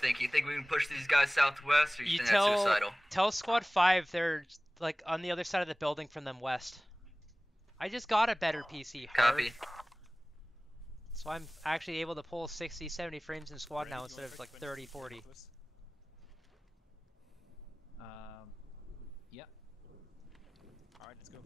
Think? You think we can push these guys southwest, or you, You think tell that's suicidal? tell Squad Five they're like on the other side of the building from them west. I just got a better PC. Harv. Copy. So I'm actually able to pull 60, 70 frames in squad now instead of like 30, 40. Um, yeah. Alright, let's go.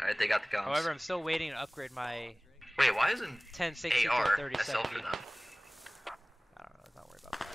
Alright, they got the comms. However, I'm still waiting to upgrade my Wait, why isn't 1060 to AR a SL 3070. for them? I don't know. Let's not worry about that.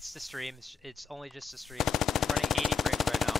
It's the stream. It's, it's only just the stream. I'm running 80 frames right now.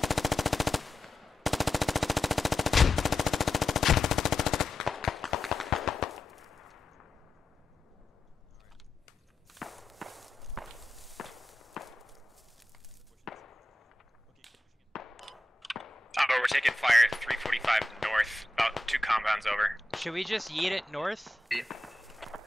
But we're taking fire 345 north, about two compounds over. Should we just yeet it north? Yeah.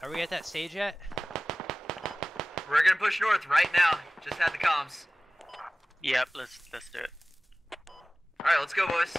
Are we at that stage yet? We're gonna push north right now. Just had the comms. Yep, let's let's do it. Alright, let's go, boys.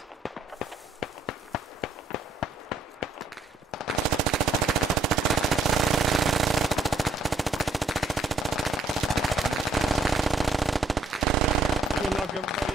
Good luck, everybody.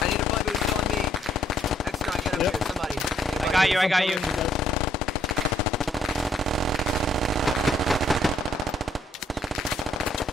I need a fight boost on me. Extra, get up Yep. here, somebody. I got you. I got you.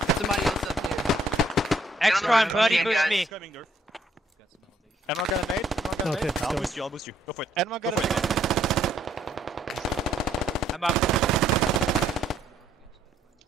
Get somebody else up here. Extron, the buddy, boost me. Coming, Dorf. Anyone got a nade? Anyone got a Okay, nade? I'll boost you, I'll boost you. Go for it. Anyone got Go a for nade? I'm up.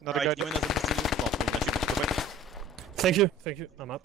Another Alright, guy. you has a boost too. Well, maybe not you. Go for it. Thank you. Thank you. I'm up.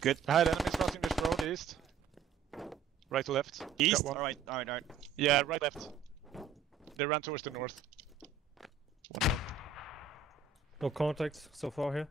Good. I had enemies crossing this road east. Right to left. East? Alright, alright, alright. Yeah, right left. They ran towards the north. One more. No contacts so far here.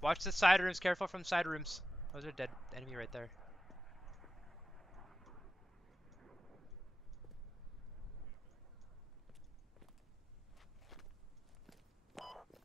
Watch the side rooms. Careful from side rooms. Those are dead enemy right there.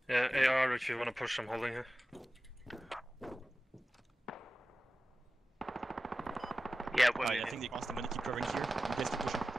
Yeah, AR if you want to push, I'm holding here. Yeah, we're I think they crossed. I'm gonna keep covering here. You guys keep pushing.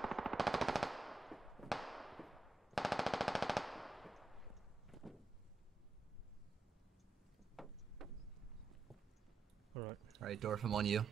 Alright. Alright, Dorf, I'm on you.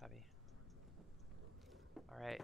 Copy. All right.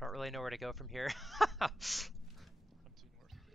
I don't really know where to go from here.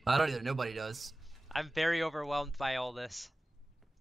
I don't either, nobody does. I'm very overwhelmed by all this.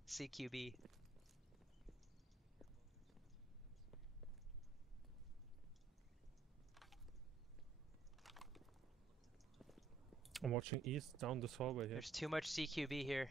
CQB. I'm watching east down this hallway here. There's too much CQB here.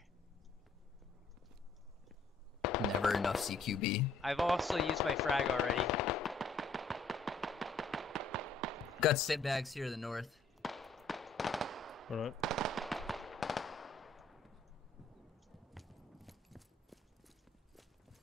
Never enough CQB. I've also used my frag already. Got sandbags here in the north. Alright.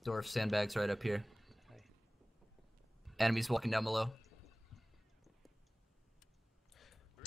Dorf sandbags right up here. Enemies walking down below.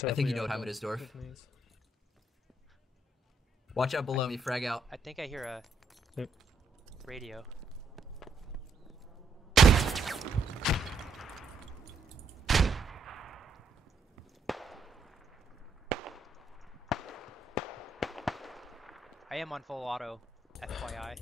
I think you know what time it is, Dorf. Watch out below me, frag out. I think I hear a Yep. radio. I am on full auto, FYI.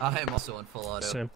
I am also on full auto. Same.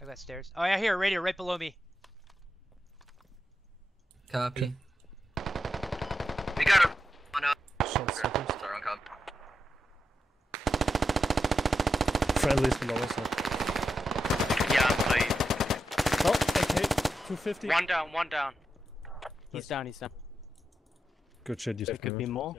I got stairs. Oh, I hear a radio right below me. Copy. We got him. on up. Short circles. Sorry, on com. Friendlies below us. now. Yeah, I'm below you. Oh, okay. 250. One down, one down. He's down, he's down. Good shit, you There could be more.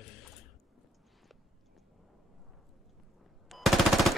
We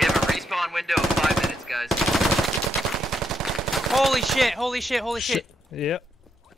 have a respawn window of five minutes, guys. Holy shit! Holy shit! Holy shit! Yeah.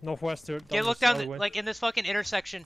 Northwest here. Get look down, the, like in this fucking intersection.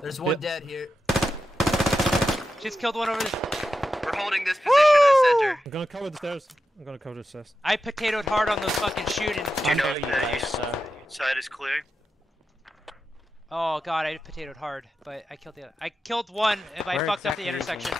There's one Yep. dead here. Just killed one over there. We're holding this position in the center. I'm gonna cover the stairs. I'm gonna cover the stairs. I potatoed hard on those fucking shooting. You know if the east side is clear? Oh god, I potatoed hard, but I killed the other. I killed one if I Where fucked exactly up the intersection.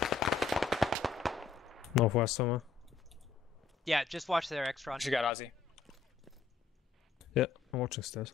Northwest somewhere. Yeah, just watch there, Extron. She got Ozzy. Yeah, I'm watching stairs.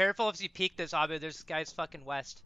Careful if you peek this, Abu. There's guys fucking west.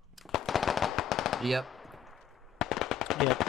Yep. Yep.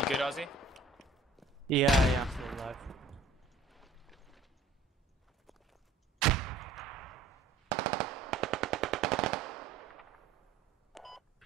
You good, Ozzy? Yeah, yeah, I'm still alive.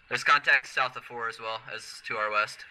There's contact south of four as well as to our west.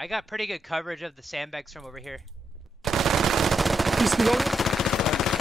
I got pretty good coverage of the sandbags from over here.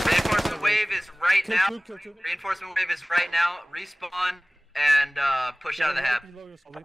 Reinforcement wave is right Kill now. two, kill two. Reinforcement wave is right now. Respawn and uh, push out of the hab. Below you, Solly.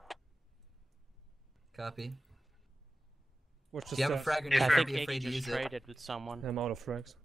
Copy. Watch the Do you have a frag grenade? I think be afraid Iggy to just use it. traded with someone. I'm out of frags.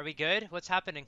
Are we good? What's happening?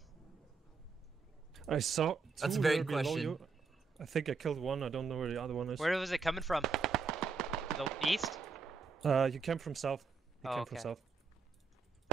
I saw two That's a very good below question. you. I think I killed one. I don't know where the other one is. Where was it coming from? The east? Uh, you came from south. You Oh, came from south.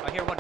I hear one.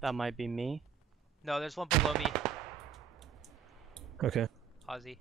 That might be me. No, there's one below me. Okay. Ozzy.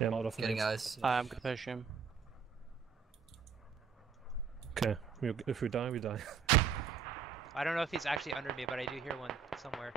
Yeah, I'm out of Getting frags. eyes. I'm gonna push him. Okay. If we die, we die. I don't know if he's actually under me, but I do hear one somewhere.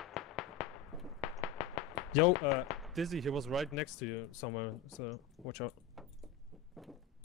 Yo, uh, Dizzy, he was right next to you somewhere, so watch out.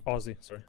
Ozzy, sorry.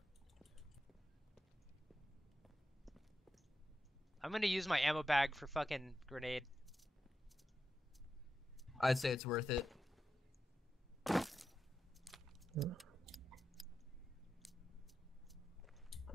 I'm gonna use my ammo bag for fucking grenade. I'd say it's worth it.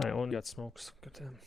I only got smokes. Goddamn.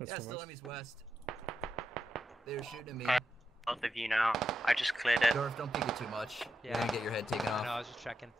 That's yeah, from still us. enemies west. They were shooting at me. Alright. Both of you now. I just cleared it. Dorf, don't peek it too much. You're Yeah. gonna get your head taken off. No, I was just checking.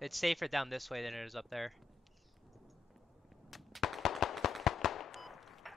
It's safer down this way than it is up there.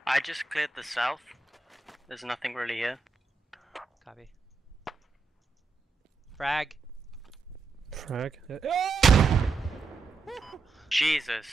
I just cleared the south. There's nothing really here. Copy. Frag. Frag. Yeah. Jesus.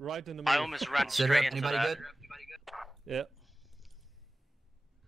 Right in the middle. I middle. almost ran Sit straight up. into Anybody that. good? Yeah.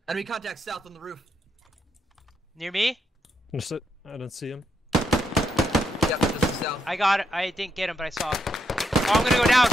Enemy contact south on the roof. Near me? That's it. I don't see him. Yep, just the south. I got it. I didn't get him, but I saw him. Oh, I'm gonna go down.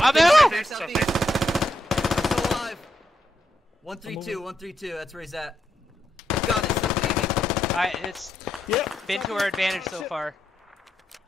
Abu! Southeast, southeast. I'm still alive. 132, 132, that's where he's at. Got it, still aiming. I, it's Yeah. been to our advantage so far.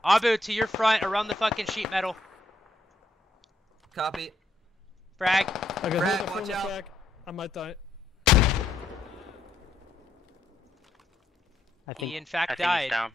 Abu, to your front, around the fucking sheet metal. Copy. Frag. I got Frag, hit watch out. frag. I might die. I think He in fact I think died. he's down.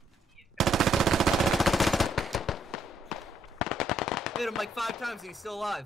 Hit him like five times and he's still alive.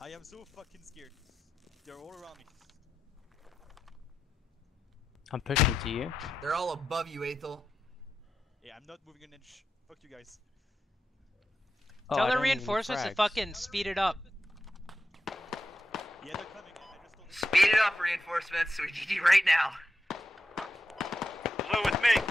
I am so fucking scared. They're all around me. I'm pushing to you. They're all above you, Aethel. Yeah, I'm not moving an inch. Fuck you guys. Oh, Tell I the don't need any reinforcements to frags. fucking speed it up. Yeah, they're coming. I just told them. Speed it up, reinforcements. We need you right now. Blue with me.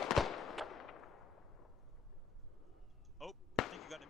Oh, I think you got him.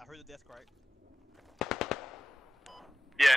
I heard the death cry. Yeah,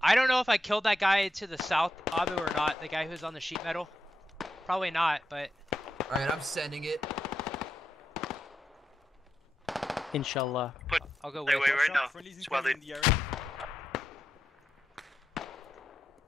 I don't know if I killed that guy to the south, Abu, or not. The guy who's on the sheet metal. Probably not, but Alright, I'm sending it. Inshallah. I'll go Wait, with wait, it. wait, no. Friendly's Squad in the area.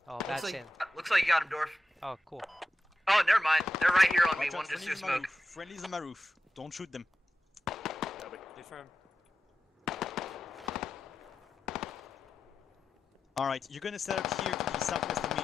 Oh, Looks that's like, him. Uh, looks like you got him, Dorf. Oh, cool. Oh, never mind. They're right here on me. One just through friendly's on my smoke. roof. Friendly's on my roof. Don't shoot them. Confirm. Alright, you're gonna set up here to the southwest of me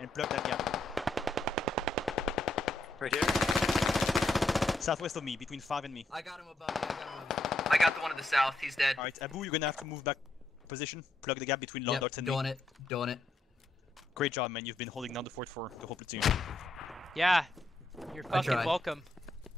and plug that gap. Right here. Southwest of me, between 5 and me. I got him above you. I got him above you. I got the one in the south. He's dead. Alright, Abu, you're gonna have to move back position. Plug the gap between Yep, Londart and me. doing it. Doing it. Great job, man. You've been holding down the fort for the whole platoon. Yeah. You're fucking welcome.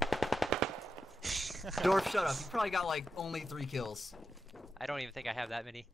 Dorf, shut up. You probably got like only three kills. I don't even think I have that many.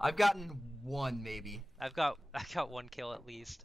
I've gotten one, maybe. I've got I got one kill at least.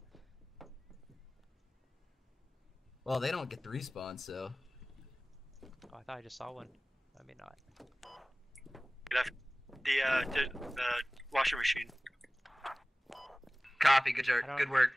Well, they don't get the respawn, so. Oh, I thought I just saw one. I mean not. Left. The uh, the, the washing machine. Copy. Good, job. Good work.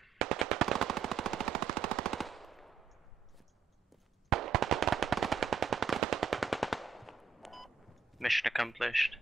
Mission accomplished.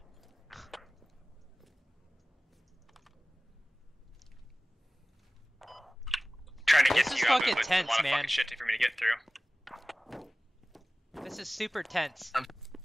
trying to This get to is you, Abu, fucking but tense, a lot of man. fucking shit for me to get through. This is super tense.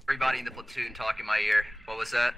Everybody in the platoon talk in my ear. What was that?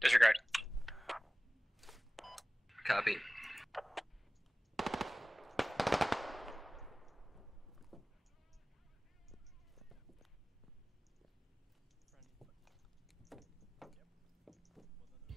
Disregard. Copy.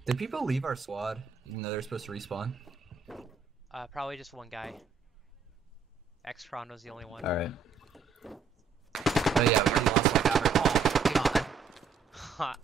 Did people leave our squad, even though they're supposed to respawn? Uh, probably just one guy. Xtron was the only one. Alright. Oh yeah, we already lost like our. Oh, God. Ha.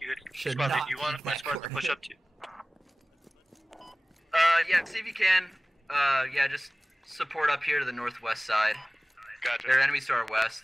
You good? Should squad not you want my that squad to push up to? Uh, yeah. See if you can. Uh, yeah. Just support up here to the northwest side. Gotcha. There are enemies to our west,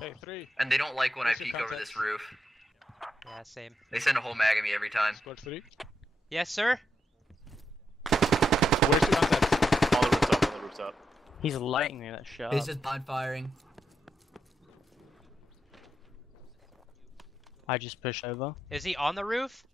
Hey, three. and they don't like when I What's your peek over this roof. Yeah, same. They send a whole mag at me every time. Squad three. Yes, sir. Where's your contact? On the rooftop, on the rooftop. He's lighting me that shot. He's just blind firing. I just pushed over. Is he on the roof?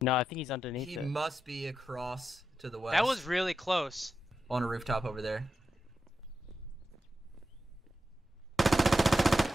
No, I think he's underneath He it. must be across to the west. That was really close. on a rooftop over there.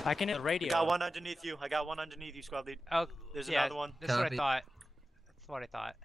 I can hit the radio. I got one underneath you. I got one underneath you, squad lead. Oh, There's yeah, another one That's what I thought. That's what I thought.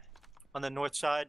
on the north side.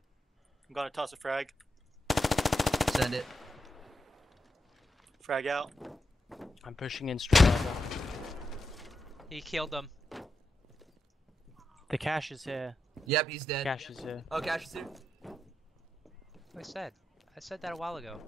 I'm gonna toss a frag. Send it. Frag out. I'm pushing in straight over. He killed him. The cache is here. Yep, he's dead. Cache is here. Oh, Cache is here. I said. I said that a while ago.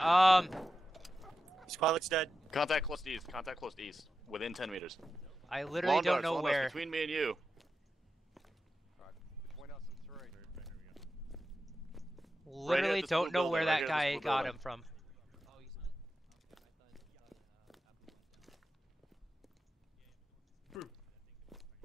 Um, Squad looks dead. Contact close to east. Contact close to east. Within 10 meters. I literally Long don't darts, know where. Between me and you. Literally this don't blue know where right that guy in this blue got building. him from.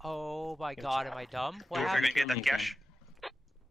Oh my god, am I dumb? What We're happened? gonna get that cache.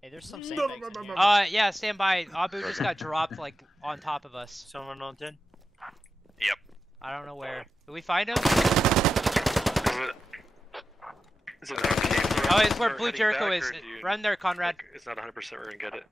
Hey, there's some sandbags in here. Uh, yeah, stand by. Abu just got dropped like on top of us. Someone on 10? Yep. I don't know where. Did we find him? Is it okay? Oh, it's where Blue Jericho is. Run there, Conrad. It's not 100% we're gonna get it.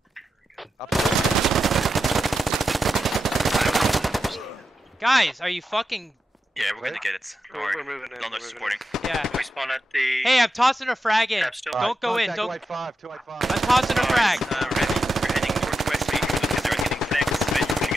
Guys, are you fucking? Yeah, we're gonna get it. Don't worry. We're moving in. London's supporting. Yeah. We spawn at the. Hey, I'm tossing a frag in. still- Don't go in. Don't. white five, two white five. I'm tossing a frag. Uh, ready. We're heading northwest. We can look as they're getting flanked. So you're pushing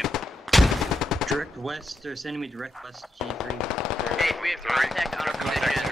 it. Direct west, there's enemy direct west, G3. Hey, we have contact on our position.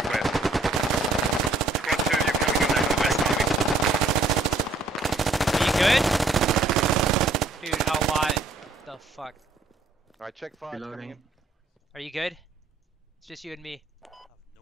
Squad 2, you're coming on that west. Are you good? Dude, a lot. The fuck. Alright, check five. Coming. Are you good? It's just you and me.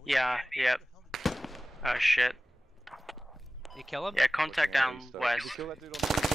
Yeah, yep. Oh shit. You kill him? Yeah, contact down Did west. you kill that dude on the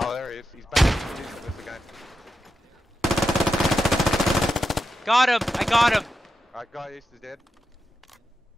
Oh, there he is. He's back. He's there's the guy. Got him. I got him. Alright, guy east is dead.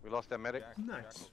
We lost our medic. Nice.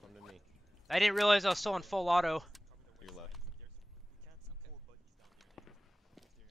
I didn't realize I was still in full auto.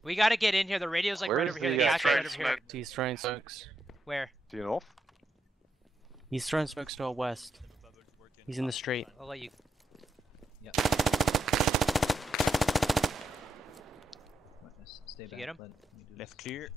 We gotta get in here. The radio's like Where right is over here. the, The uh, gas right train over here. He's throwing smokes. Where? To your north? He's throwing smokes to our west. He's in the street. I'll let you. Stay Did you back. get him? let me do Left clear.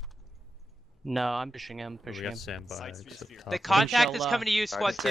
No, I'm pushing him. Pushing got him. standby. Sides except The right. contact is coming to you, squad two.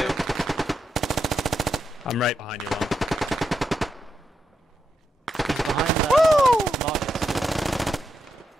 I'm right behind you, Long. He's behind the market.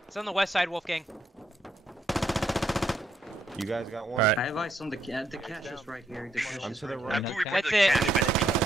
It's on the west side, Wolfgang. You guys got one? I have eyes on the ca- the cache is right here. The cache I'm is to the right right. here. Who That's the it. cache,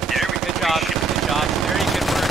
there we go. Good job. Good job. Very good work.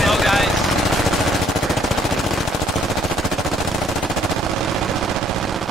Hello, guys.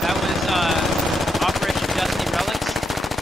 That was uh, Operation Dusty Relics.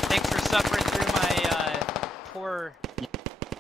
Thanks for suffering through my uh, poor,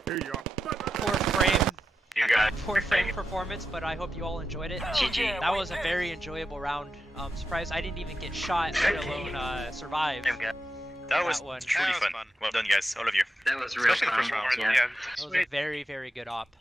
poor frame, You got poor frame performance, but I hope you all enjoyed it. GG. That was a very enjoyable round. Um, surprised I didn't even get shot, let alone uh, survive. That was That one. truly That was fun. fun. Well done, guys. All of you. That was real Especially the first fun. round. Yeah. That was a very, very good op.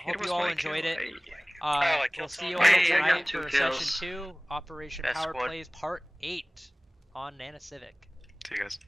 Hope you all enjoyed kill. it. Uh, Oh, I we'll see you all someone. Hey, I got tonight for kills. session two, Operation Best Power squad. Plays Part Eight on Nana Civic. See you guys.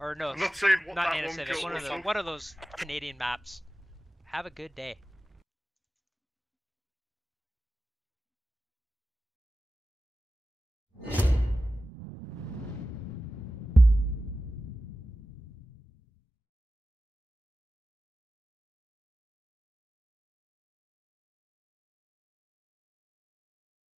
Or no, I'm not not Nana Civic. kill One of the one of those Canadian maps. Have a good day.